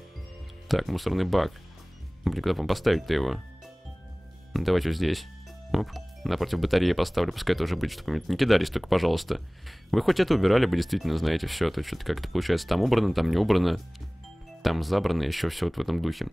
Так, мусорный бак. Блин, куда вам поставить-то его? Давайте вот здесь. Оп. Напротив батареи поставлю, пускай тоже будет, чтобы не кидались только, пожалуйста. Вы хоть это убирали бы, действительно, знаете, все, а то что-то как-то получается там убрано, там не убрано, там забрано, еще все вот в этом духе.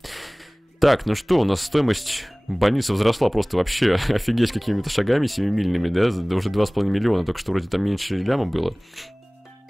Так, ну что, у нас стоимость больницы возросла просто вообще офигеть какими-то шагами семимильными, да, да уже 2,5 миллиона, только что вроде там меньше ляма было.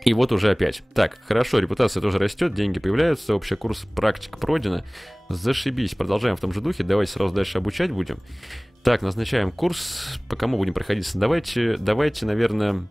И вот уже опять. Так, хорошо, репутация тоже растет, деньги появляются, общий курс практик пройдена. Зашибись, продолжаем в том же духе, давайте сразу дальше обучать будем. Так, назначаем курс, по кому будем проходиться? Давайте, давайте, наверное,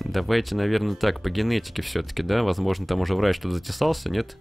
давайте, наверное, так, по генетике все-таки, да, возможно, там уже врач что-то затесался, нет?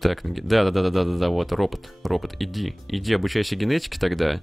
Так, да-да-да-да-да-да, вот, робот, робот, иди, иди обучайся генетике тогда.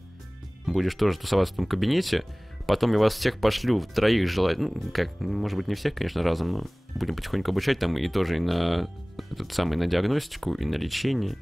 Будешь тоже тусоваться в том кабинете. Потом я вас всех пошлю, троих желать. Ну, как, может быть, не всех, конечно, разом, но будем потихоньку обучать там и тоже и на этот самый, на диагностику, и на лечение.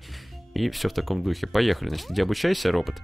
И все в таком духе. Поехали. Значит, иди обучайся, робот.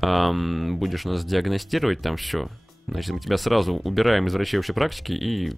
Эм, будешь у нас диагностировать там все. Значит, мы тебя сразу убираем из врачебной практики и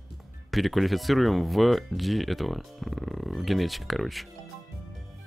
переквалифицируем в ди этого в генетика, короче.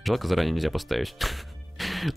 Жалко, заранее нельзя поставить.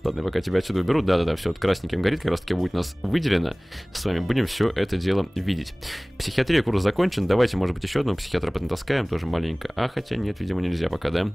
Ладно, пока тебя отсюда уберу. Да-да-да, все вот красненьким горит, как раз таки будет у нас выделено. С вами будем все это дело видеть. Психиатрия курс закончен. Давайте, может быть, еще одного психиатра потаскаем, тоже маленько. А, хотя нет, видимо, нельзя пока, да?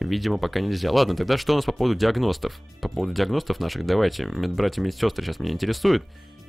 Видимо, пока нельзя. Ладно, тогда что у нас по поводу диагностов? По поводу диагностов наших, давайте. Медбратья, медсестры сейчас меня интересуют.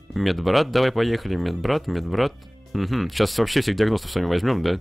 Медбрат, давай поехали. Медбрат, медбрат. Угу. Сейчас вообще всех диагностов с вами возьмем, да?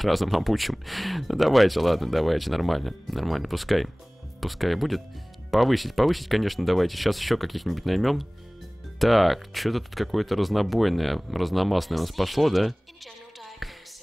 разом обучим. Ну, давайте, ладно, давайте, нормально, нормально, пускай, пускай будет. Повысить, повысить, конечно, давайте. Сейчас еще каких-нибудь наймем. Так, что-то тут какое-то разнобойное, разномастное у нас пошло, да?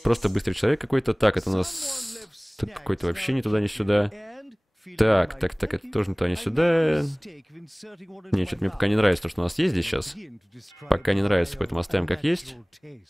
Просто быстрый человек какой-то. Так, это у нас какой-то вообще ни туда, ни сюда. Так, так, так, это тоже не сюда. Не, что-то мне пока не нравится то, что у нас есть здесь сейчас. Пока не нравится, поэтому оставим как есть.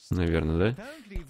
Наверное, да?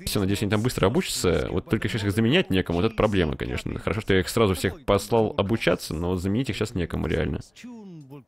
Все, надеюсь, они там быстро обучатся. Вот только сейчас их заменять некому, вот это проблема, конечно. Хорошо, что я их сразу всех послал обучаться, но вот заменить их сейчас некому, реально.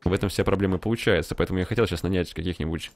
В этом вся проблема и получается, поэтому я хотел сейчас нанять каких-нибудь...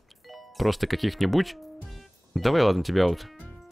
Просто каких-нибудь... Давай, ладно, тебя вот...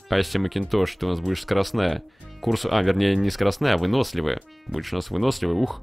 Ася Макинтош, ты у нас будешь скоростная. Курс... А, вернее, не скоростная, а выносливая. Будешь у нас выносливый, ух.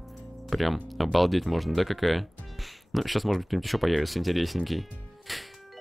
Прям обалдеть можно, да, какая? Ну, сейчас, может быть, кто-нибудь еще появится интересненький.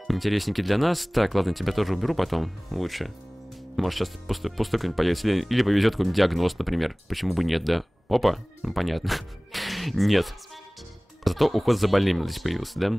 Интересненький для нас. Так, ладно, тебя тоже уберу потом. Лучше. Может, сейчас пустой, пустой кто-нибудь появится. Или, или повезет какой-нибудь диагноз, например. Почему бы нет, да? Опа, ну понятно. нет. Зато уход за больными здесь появился, да?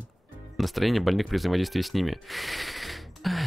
Настроение больных при взаимодействии с ними.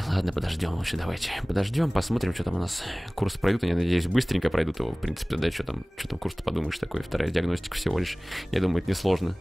Ладно, подождем лучше, давайте. Подождем, посмотрим, что там у нас. Курс пройдут, я надеюсь, быстренько пройдут его, в принципе, да, что там, что там курс-то подумаешь такой, вторая диагностика всего лишь. Я думаю, это несложно.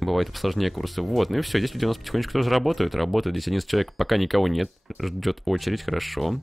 Бывает посложнее курсы. Вот, ну и все, здесь люди у нас потихонечку тоже работают. Работают, здесь 11 человек, пока никого нет. Ждет очередь, хорошо.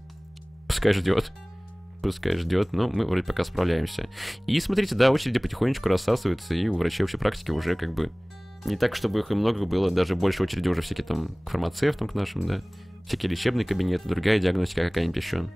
Пускай ждет. Пускай ждет, но мы вроде пока справляемся. И смотрите, да, очереди потихонечку рассасываются, и у врачей общей практики уже как бы не так, чтобы их и много было, даже больше очереди уже всякие там к фармацевтам, к нашим, да. Всякие лечебные кабинеты, другая диагностика какая-нибудь еще.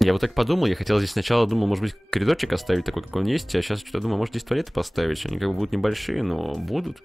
Я вот так подумал, я хотел здесь сначала думал, может быть, коридорчик оставить такой, как он есть, а сейчас что-то думаю, может здесь туалеты поставить. Они как бы будут небольшие, но будут.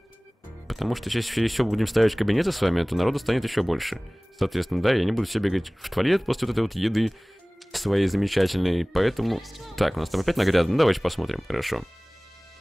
Потому что если еще будем ставить кабинеты с вами, то народу станет еще больше. Соответственно, да, я не буду все бегать в туалет после вот этой вот еды своей замечательной. Поэтому... Так, у нас там опять награда. Ну, давайте посмотрим. Хорошо.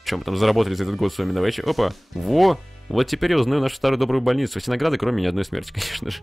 Чем мы там заработали за этот год с вами? Давайте. Опа. Во! Вот теперь я узнаю нашу старую добрую больницу. Все награды, кроме ни одной смерти, конечно же.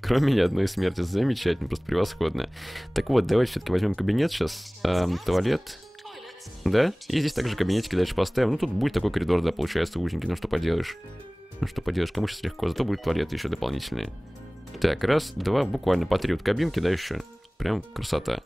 Кроме ни одной смерти. Замечательно, просто превосходно. Так вот, давайте все-таки возьмем кабинет сейчас. Эм, туалет. Да? И здесь также кабинетики дальше поставим. Ну, тут будет такой коридор, да, получается, узенький. Ну, что поделаешь. Ну, что поделаешь, кому сейчас легко. Зато будет туалет еще дополнительные. Так, раз, два, буквально по три вот кабинки, да, еще. Прям красота.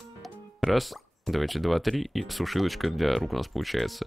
Раз, давайте два, три. И сушилочка для рук у нас получается.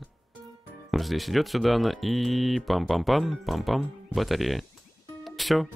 Вот здесь идет сюда она. И пам-пам-пам, пам-пам, батарея. Все,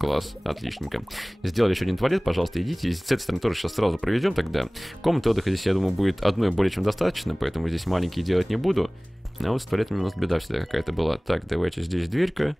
Класс, отличненько. Сделали еще один туалет, пожалуйста, идите. С этой стороны тоже сейчас сразу проведем тогда. Комнаты отдыха здесь, я думаю, будет одной более чем достаточно, поэтому здесь маленькие делать не буду. А вот с туалетами у нас беда всегда какая-то была. Так, давайте здесь дверька.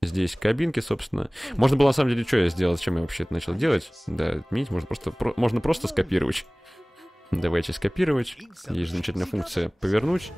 Здесь кабинки, собственно. Можно было, на самом деле, что я сделал? Зачем я вообще это начал делать? Да, отменить можно просто, про, можно просто скопировать. Давайте скопировать. Есть замечательная функция повернуть.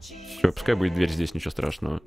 Все, пускай будет дверь здесь, ничего страшного.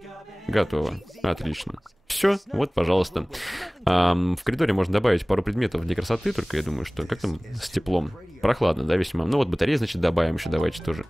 Готово. Отлично. Все, вот, пожалуйста. А, в коридоре можно добавить пару предметов для красоты, только я думаю, что как там с теплом? Прохладно, да, весьма. Ну вот батареи, значит, добавим еще, давайте тоже.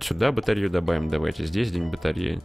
Сюда батарею добавим, давайте. Здесь день батареи.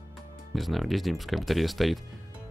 Не знаю, здесь день пускай батарея стоит.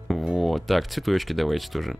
Вот, так, цветочки давайте тоже.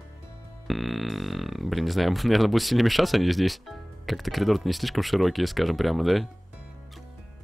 М -м, блин, не знаю, наверное, будут сильно мешаться они здесь. Как-то коридор не слишком широкий, скажем прямо, да?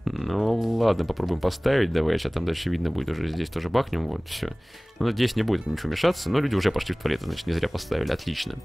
Ну ладно, попробуем поставить, давай, сейчас там дальше видно будет уже, здесь тоже бахнем, вот, все. Ну, надеюсь, не будет ничего мешаться, но люди уже пошли в туалет, значит, не зря поставили, отлично.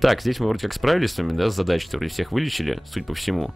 Так, здесь мы вроде как справились с вами, да, с задачей, вроде всех вылечили, судя по всему.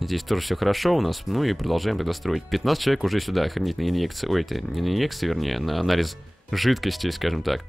Здесь тоже все хорошо у нас, ну и продолжаем тогда строить. 15 человек уже сюда охранить на инъекции, ой, это не на инъекции, вернее, на анализ жидкостей, скажем так.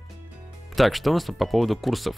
Так, что у нас там по поводу курсов?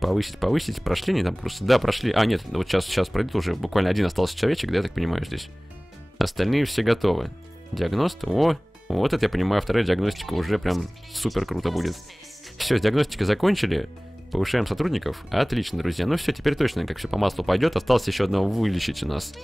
Повысить, повысить, прошли они там курсы? Да, прошли. А, нет, вот сейчас, сейчас пройдут уже, буквально один остался человечек, да, я так понимаю, здесь. Остальные все готовы. Диагност? О, вот это я понимаю, вторая диагностика уже прям супер круто будет. Все, с диагностикой закончили. Повышаем сотрудников. Отлично, друзья. Ну все, теперь точно как все по маслу пойдет. Осталось еще одного вылечить у нас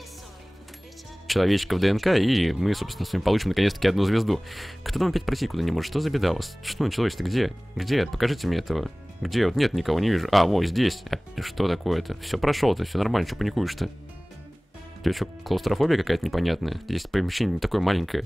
человечка в ДНК, и мы, собственно, с вами получим наконец-таки одну звезду. Кто там опять пройти куда не может? Что за беда у вас? Что началось-то? Где? Где? Покажите мне этого. Где? Вот нет никого, не вижу. А, вот здесь. А, что такое-то? Все прошел-то, все нормально, что паникуешь-то? тебя что, клаустрофобия какая-то непонятная? Здесь помещение не такое маленькое.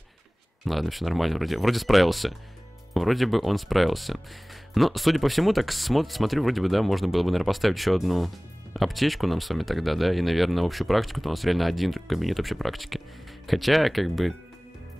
Ладно, все нормально вроде. Вроде справился. Вроде бы он справился. Но, судя по всему, так смо смотрю, вроде бы, да, можно было бы, наверное, поставить еще одну аптечку нам с вами тогда, да, и, наверное, общую практику, то у нас реально один кабинет общей практики. Хотя, как бы,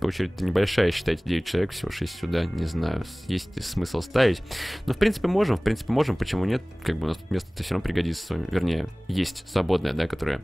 очередь небольшая, считайте, 9 человек, всего 6 сюда, не знаю, есть смысл ставить. Но, в принципе, можем, в принципе, можем, почему нет, как бы у нас тут место-то все равно пригодится вернее, есть свободное, да, которое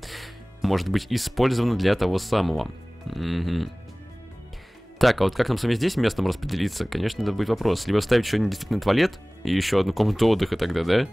может быть использовано для того самого. Угу. Так, а вот как нам с вами здесь местом распределиться? Конечно, это будет вопрос. Либо ставить еще один действительно туалет и еще одну комнату отдыха тогда, да?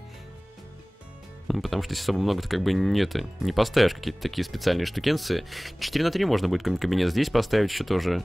Ну, потому что здесь особо много-то как бы нет, не поставишь какие-то такие специальные штукенции. 4 на 3 можно будет какой-нибудь кабинет здесь поставить еще тоже.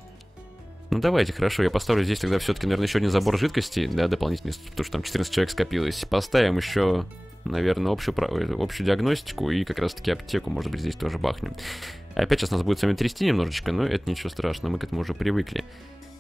Ну давайте, хорошо, я поставлю здесь тогда все-таки, наверное, еще один забор жидкости, да, дополнительный, потому что там 14 человек скопилось. Поставим еще наверное, общую, общую диагностику и как раз-таки аптеку, может быть, здесь тоже бахнем. Опять сейчас нас будет с вами трясти немножечко, но это ничего страшного, мы к этому уже привыкли.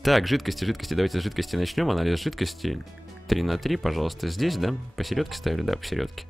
Так, жидкости, жидкости, давайте с жидкости начнем. Анализ жидкости 3 на 3, пожалуйста, здесь, да? Посередке ставили, да, посередке.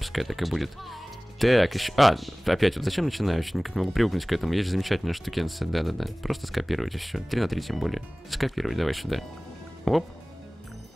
Пускай так и будет. Так, еще... А, опять, вот зачем начинаю? Еще никак не могу привыкнуть к этому. Есть же замечательная штукенция. Да-да-да. Просто скопировать все. 3 на 3 тем более. Скопировать, давай сюда. Оп.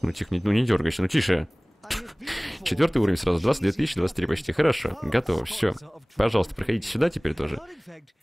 Ну, тихо, ну не дергайся, ну тише. Четвертый уровень сразу, 22 тысячи, 23 почти. Хорошо, готово, все. Пожалуйста, проходите сюда теперь тоже.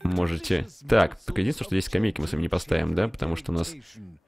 Можете. Так, только единственное, что здесь скамейки мы с вами не поставим, да? Потому что у нас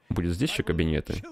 будет здесь еще кабинеты.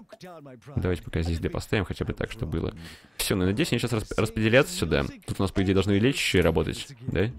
Давайте пока здесь для поставим, хотя бы так, что было. Все, ну, надеюсь, они сейчас расп распределятся сюда. Тут у нас, по идее, должны лечащие работать, да?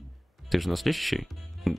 Ты же у нас лечащий?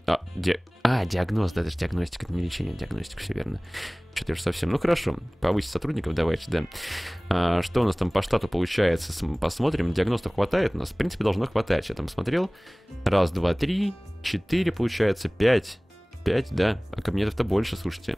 А, ди... а, диагноз, да, это же диагностика, это не лечение, а диагностика, все верно. Что-то я уже совсем. Ну хорошо, повысить сотрудников давайте, да. А, что у нас там по штату получается? Посмотрим. Диагностов хватает у нас? В принципе, должно хватать. Я там смотрел. Раз, два, три, четыре, получается, пять. Пять, да. А кабинетов-то больше, слушайте.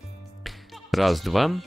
Раз, два,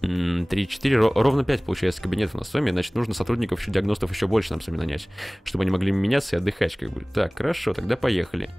три, четыре, ровно пять получается кабинетов на сумме, значит, нужно сотрудников еще, диагностов еще больше нам с вами нанять, чтобы они могли меняться и отдыхать, как бы. Так, хорошо, тогда поехали.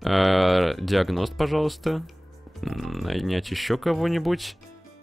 А, диагност, пожалуйста нанять еще кого-нибудь.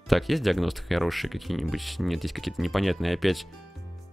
Так, есть диагносты хорошие какие-нибудь? Нет, есть какие-то непонятные опять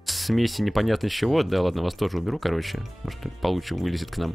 смеси непонятно чего. Да, ладно, вас тоже уберу, короче. Может, получше вылезет к нам.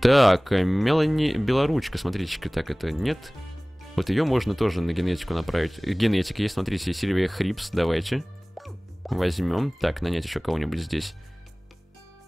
Так, э, Мелани Белоручка, смотрите-ка, так это нет? Вот ее можно тоже на генетику направить. Генетика есть, смотрите, Сильвия Хрипс, давайте. Возьмем. Так, нанять еще кого-нибудь здесь.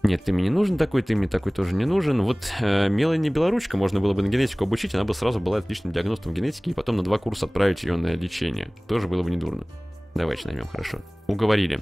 Нет, ты мне не нужен такой, ты мне такой тоже не нужен. Вот э, Мелани Белоручка можно было бы на генетику обучить, она бы сразу была отличным диагностом генетики, и потом на два курса отправить ее на лечение. Тоже было бы недурно. Давайте наймем, хорошо. Уговорили.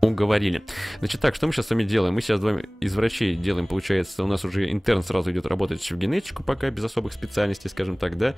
Уговорили. Значит так, что мы сейчас с вами делаем? Мы сейчас два из врачей делаем, получается, у нас уже интерн сразу идет работать в генетику, пока без особых специальностей, скажем так, да?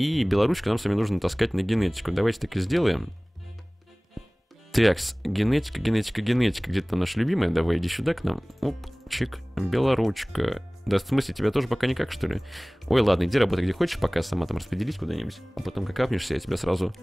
И белоручка нам с вами нужно таскать на генетику. Давайте так и сделаем. Такс, генетика, генетика, генетика. Где-то наша любимая. Давай, иди сюда к нам. Оп, чик, белоручка. Да, в смысле, тебя тоже пока никак, что ли? Ой, ладно, иди работай где хочешь, пока сама там распределить куда-нибудь. А потом как апнешься, я тебя сразу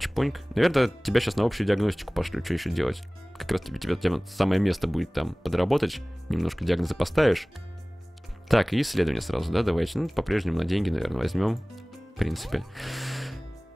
чпоньк. Наверное, тебя сейчас на общую диагностику пошлю, что еще делать. Как раз тебе, тебе, тебе самое место будет там подработать, немножко диагнозы поставишь. Так, и исследование сразу, да, давайте. Ну, по-прежнему на деньги, наверное, возьмем. Принципе.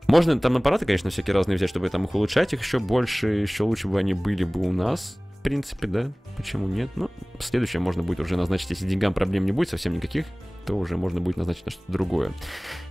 Можно там аппараты, конечно, всякие разные взять, чтобы там их улучшать их еще больше, еще лучше бы они были бы у нас, в принципе, да, почему нет? Ну, следующее можно будет уже назначить, если деньгам проблем не будет совсем никаких, то уже можно будет назначить на что-то другое.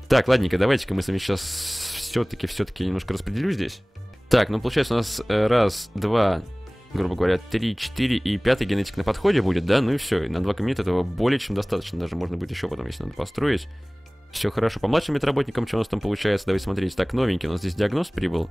Так, ладненько, давайте-ка мы с вами сейчас все-таки, все-таки немножко распределю здесь. Так, ну получается у нас э, раз, два, грубо говоря, три, четыре и пятый генетик на подходе будет, да, ну и все, на два кабинета этого более чем достаточно, даже можно будет еще потом, если надо построить. Все хорошо. По младшим медработникам что у нас там получается? Давайте смотреть. Так, новенький. У нас здесь диагноз прибыл.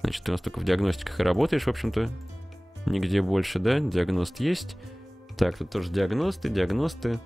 Значит, ты у нас только в диагностиках и работаешь, в общем-то. Нигде больше, да? Диагност есть. Так, тут тоже диагносты, диагносты.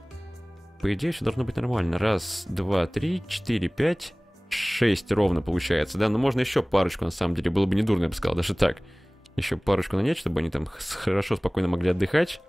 По идее, все должно быть нормально. Раз, два, три, четыре, пять, шесть ровно получается, да? Но можно еще парочку, на самом деле. Было бы недурно, я бы сказал, даже так. Еще парочку нанять, чтобы они там хорошо, спокойно могли отдыхать.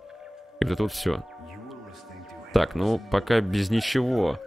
И вот это вот все. Так, ну, пока без ничего.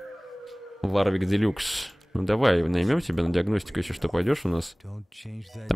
Варвик Делюкс. Ну давай, наймем тебя на диагностику, если что пойдешь у нас. Там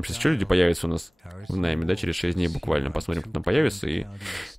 сейчас еще люди появятся у нас в найме, да, через 6 дней буквально. Посмотрим, кто там появится. И...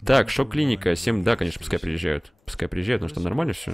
Так, шок-клиника, 7, да, конечно, пускай приезжают. Пускай приезжают, ну что, нормально все?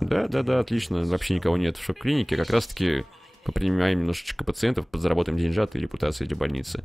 Да, да, да, отлично. Вообще никого нет в шок-клинике. Как раз-таки попринимаем немножечко пациентов, подзаработаем деньжат и репутацию эти больницы.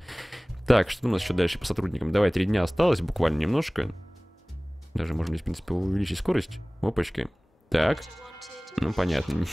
Так, что у нас еще дальше по сотрудникам? Давай, три дня осталось, буквально немножко. Даже, можно, в принципе, увеличить скорость. Опачки. Так. Ну, понятно.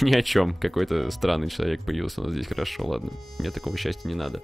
Ни, о чем. Какой-то странный человек появился у нас здесь. Хорошо, ладно. Мне такого счастья не надо.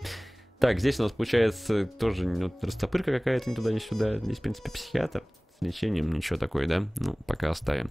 Так, здесь у нас получается тоже ну, растопырка какая-то ни туда, ни сюда. Здесь, в принципе, психиатр с лечением, ничего такое, да? Ну, пока оставим.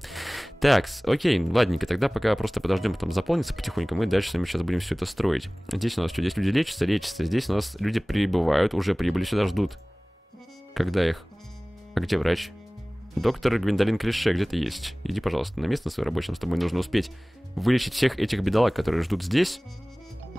Так, окей, ладненько, тогда пока просто подождем, потом заполнится потихоньку, мы дальше с вами сейчас будем все это строить. Здесь у нас что, здесь люди лечатся, лечатся, здесь у нас люди прибывают, уже прибыли сюда, ждут. Когда их? А где врач? Доктор Гвиндолин Клише, где ты есть? Иди, пожалуйста, на место на свое рабочее, с тобой нужно успеть вылечить всех этих бедолаг, которые ждут здесь.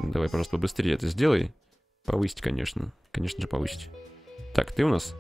Давай, пожалуйста, побыстрее это сделай. Повысить, конечно. Конечно же, повысить. Так, ты у нас?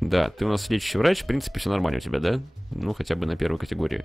Да, ты у нас лечащий врач, в принципе, все нормально у тебя, да? Ну, хотя бы на первую категорию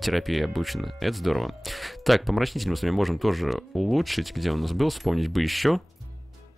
терапии обучена. Это здорово. Так, помрачнитель мы с вами можем тоже улучшить. Где он у нас был? Вспомнить бы еще.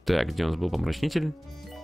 Так, где у нас был помрачнитель?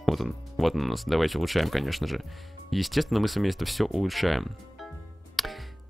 Вот он. Вот он у нас. Давайте улучшаем, конечно же. Естественно, мы с вами это все улучшаем.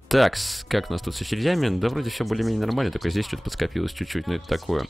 Так, как у нас тут с очередями? Да, вроде все более-менее нормально, только здесь что-то подскопилось чуть-чуть, но это такое.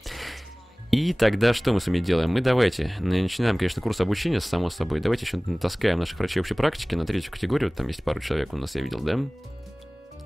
И тогда что мы с вами делаем? Мы давайте начинаем, конечно, курс обучения, само собой. Давайте еще натаскаем наших врачей общей практики на третью категорию. Там есть пару человек у нас, я видел, да?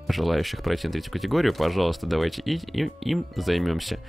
Желающих пройти на третью категорию. Пожалуйста, давайте и, и им займемся.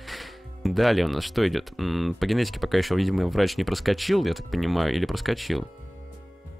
Далее у нас что идет? По генетике пока еще, видимо, врач не проскочил, я так понимаю, или проскочил.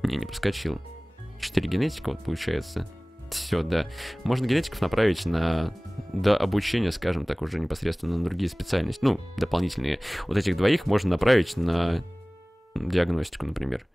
Не, не проскочил. 4 генетика, вот получается. Все, да. Можно генетиков направить на до обучения, скажем так, уже непосредственно на другие специальности. Ну, дополнительные. Вот этих двоих можно направить на диагностику, например.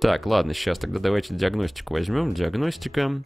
Так, ладно, сейчас тогда давайте диагностику возьмем. Диагностика.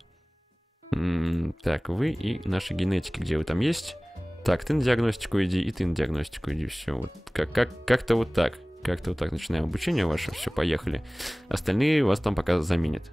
Так, вы и наши генетики, где вы там есть? Так, ты на диагностику иди, и ты на диагностику иди, все. Вот как, как, как-то вот так. Как-то вот так начинаем обучение ваше, все, поехали. Остальные вас там пока заменят.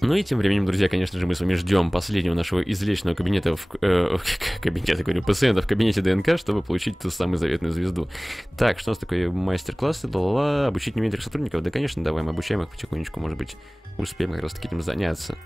Ну и тем временем, друзья, конечно же, мы с вами ждем последнего нашего излеченного кабинета в... Э, кабинета, говорю, пациента в кабинете ДНК, чтобы получить ту самую заветную звезду. Так, что у нас такое мастер-классы, ла-ла-ла, обучить немедленных сотрудников? Да, конечно, давай, мы обучаем их потихонечку, может быть, успеем как раз таки этим заняться.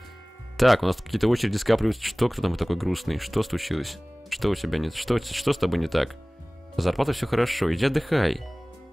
Так, у нас какие-то очереди скапливаются. Что, кто там такой грустный? Что случилось? Что у тебя нет? Что, что с тобой не так? Зарплата все хорошо, иди отдыхай.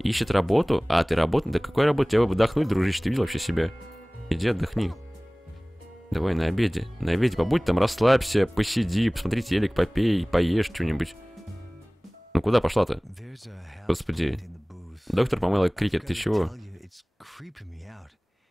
Ищет работу? А, ты работаешь? Да какой работа? Тебе бы отдохнуть, дружище, ты видел вообще себя? Иди отдохни. Давай на обеде. На обеде побудь там, расслабься, посиди, посмотри телек, попей, поешь что-нибудь. Ну куда пошла-то? Господи. Доктор помыла крикет, ты чего?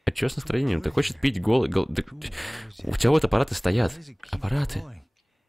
А что с настроением? Ты хочешь пить гол... гол... Да... У тебя вот аппараты стоят. Аппараты.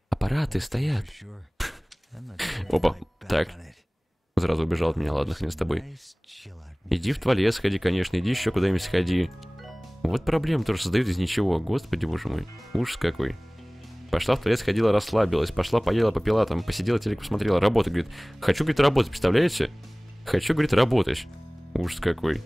Аппараты стоят. Опа, так. Сразу убежал от меня, ладно, хрен с тобой. Иди в туалет сходи, конечно, иди еще куда-нибудь сходи. Вот проблема тоже создают из ничего, господи боже мой. Ужас какой. Пошла в туалет, сходила, расслабилась, пошла, поела, попила, там, посидела, телек посмотрела, работа, говорит. Хочу, говорит, работать, представляете? Хочу, говорит, работать. Ужас какой.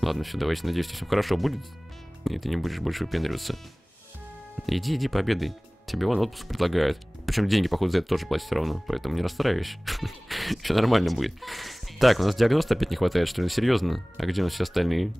Ладно, все, давайте, надеюсь, все хорошо будет. И ты не будешь больше выпендриваться. Иди, иди, пообедай. Тебе вон отпуск предлагают. Причем деньги, походу, за это тоже платят все равно, поэтому не расстраивайся. Все нормально будет. Так, у нас диагноста опять не хватает, что ли? Серьезно? А где у нас все остальные?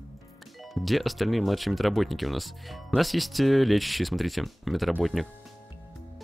Где остальные младшие медработники у нас? У нас есть э, лечащий, смотрите, медработник.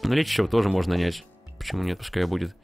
Ну, лечащего тоже можно нанять. Почему нет, пускай будет.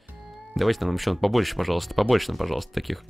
Давайте нам еще побольше, пожалуйста, побольше нам, пожалуйста, таких.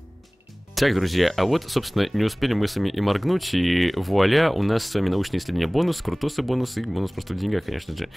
Так, друзья, а вот, собственно, не успели мы с вами и моргнуть, и вуаля, у нас с вами научные исследования бонус, крутосы бонус и бонус просто в деньгах, конечно же.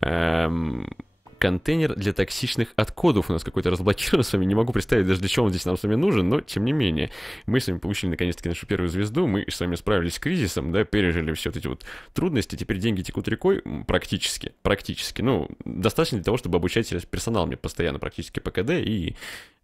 Эм, контейнер для токсичных отходов у нас какой-то разблокирован с вами. Не могу представить даже для чего он здесь нам с вами нужен, но тем не менее. Мы с вами получили наконец-таки нашу первую звезду, мы с вами справились с кризисом, да, пережили все вот эти вот трудности, теперь деньги текут рекой практически, практически. Ну, достаточно для того, чтобы обучать персонал мне постоянно практически ПКД и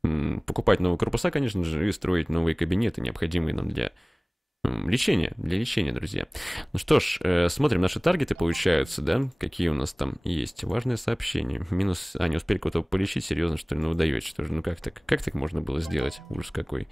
м, покупать новые корпуса, конечно же, и строить новые кабинеты, необходимые нам для Лечение, для лечения, друзья. Ну что ж, э, смотрим, наши таргеты получаются, да? Какие у нас там есть? Важное сообщение. Минус... А, не успели кого-то полечить, серьезно, что ли? Ну, удаете, что же? Ну, как так? Как так можно было сделать? Ужас какой.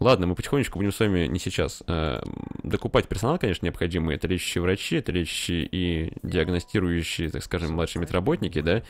Ладно, мы потихонечку будем с вами не сейчас. А, докупать персонал, конечно, необходимо. Это лечащие врачи, это лечащие и диагностирующие, так скажем, младшие медработники, да?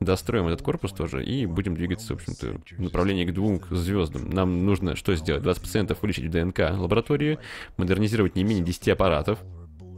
Достроим этот корпус тоже и будем двигаться, в общем-то, в направлении к двум звездам. Нам нужно что сделать? 20 пациентов вылечить в ДНК лаборатории, модернизировать не менее 10 аппаратов,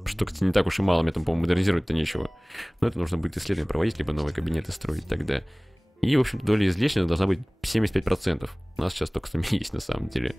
что, кстати, не так уж и мало, мне там, по-моему, модернизировать-то нечего. Но это нужно будет исследование проводить, либо новые кабинеты строить тогда. И, в общем-то, доля излечения должна быть 75%. У нас сейчас только с вами есть, на самом деле.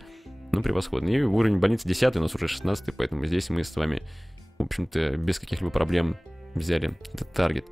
Ну, превосходно. И уровень больницы 10, у нас уже 16, поэтому здесь мы с вами, в общем-то, без каких-либо проблем взяли этот таргет.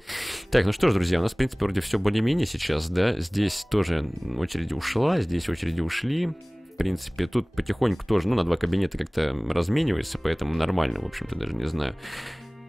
Так, ну что ж, друзья, у нас, в принципе, вроде все более-менее сейчас, да. Здесь тоже очереди ушла, здесь очереди ушли. Принципе, тут потихоньку тоже, ну, на два кабинета как-то разменивается, поэтому нормально, в общем-то, даже не знаю.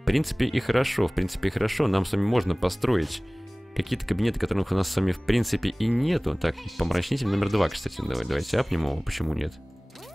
В принципе, и хорошо, в принципе, и хорошо. Нам с вами можно построить какие-то кабинеты, которых у нас с вами в принципе и нету. Так, помрачнитель номер два, кстати, давай, давайте апнем его, почему нет?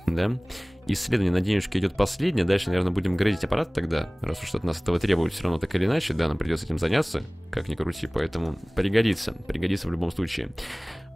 Да. Исследование на денежке идет последнее. Дальше, наверное, будем градить аппарат тогда, раз уж от нас этого требует все равно так или иначе. Да, нам придется этим заняться, как ни крути, поэтому пригодится, пригодится в любом случае.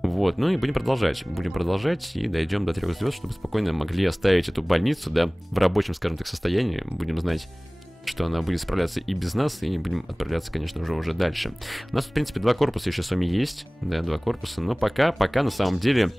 Вот, ну и будем продолжать. Будем продолжать и дойдем до трех звезд, чтобы спокойно могли оставить эту больницу, да, в рабочем, скажем так, состоянии. Будем знать что она будет справляться и без нас, и будем отправляться, конечно же, уже дальше. У нас, в принципе, два корпуса еще с вами есть, да, два корпуса, но пока, пока, на самом деле,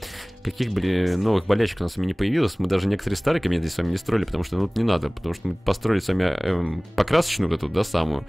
каких бы новых болячек у нас с вами не появилось, мы даже некоторые старые кабинеты с вами не строили, потому что, ну, не надо, потому что мы построили с вами эм, покрасочную вот эту, да, самую,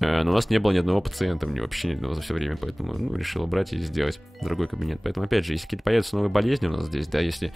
но у нас не было ни одного пациента, мне вообще ни одного за все время, поэтому, ну, решил убрать и сделать другой кабинет. Поэтому, опять же, если какие-то появятся новые болезни у нас здесь, да, если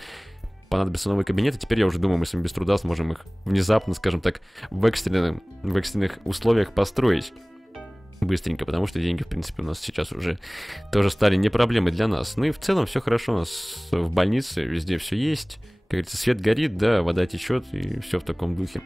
понадобятся новые кабинеты. Теперь я уже думаю, мы с вами без труда сможем их внезапно, скажем так, в экстренных, в экстренных условиях построить быстренько, потому что деньги, в принципе, у нас сейчас уже тоже стали не проблемой для нас. Ну и в целом все хорошо у нас в больнице, везде все есть. Как говорится, свет горит, да, вода течет, и все в таком духе.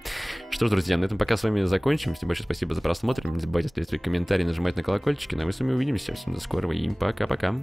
Что ж, друзья, на этом пока с вами закончим. Всем большое спасибо за просмотр. Не забывайте ставить свои комментарии, нажимать на колокольчики. Ну а мы с вами увидимся. Всем до скорого и пока-пока.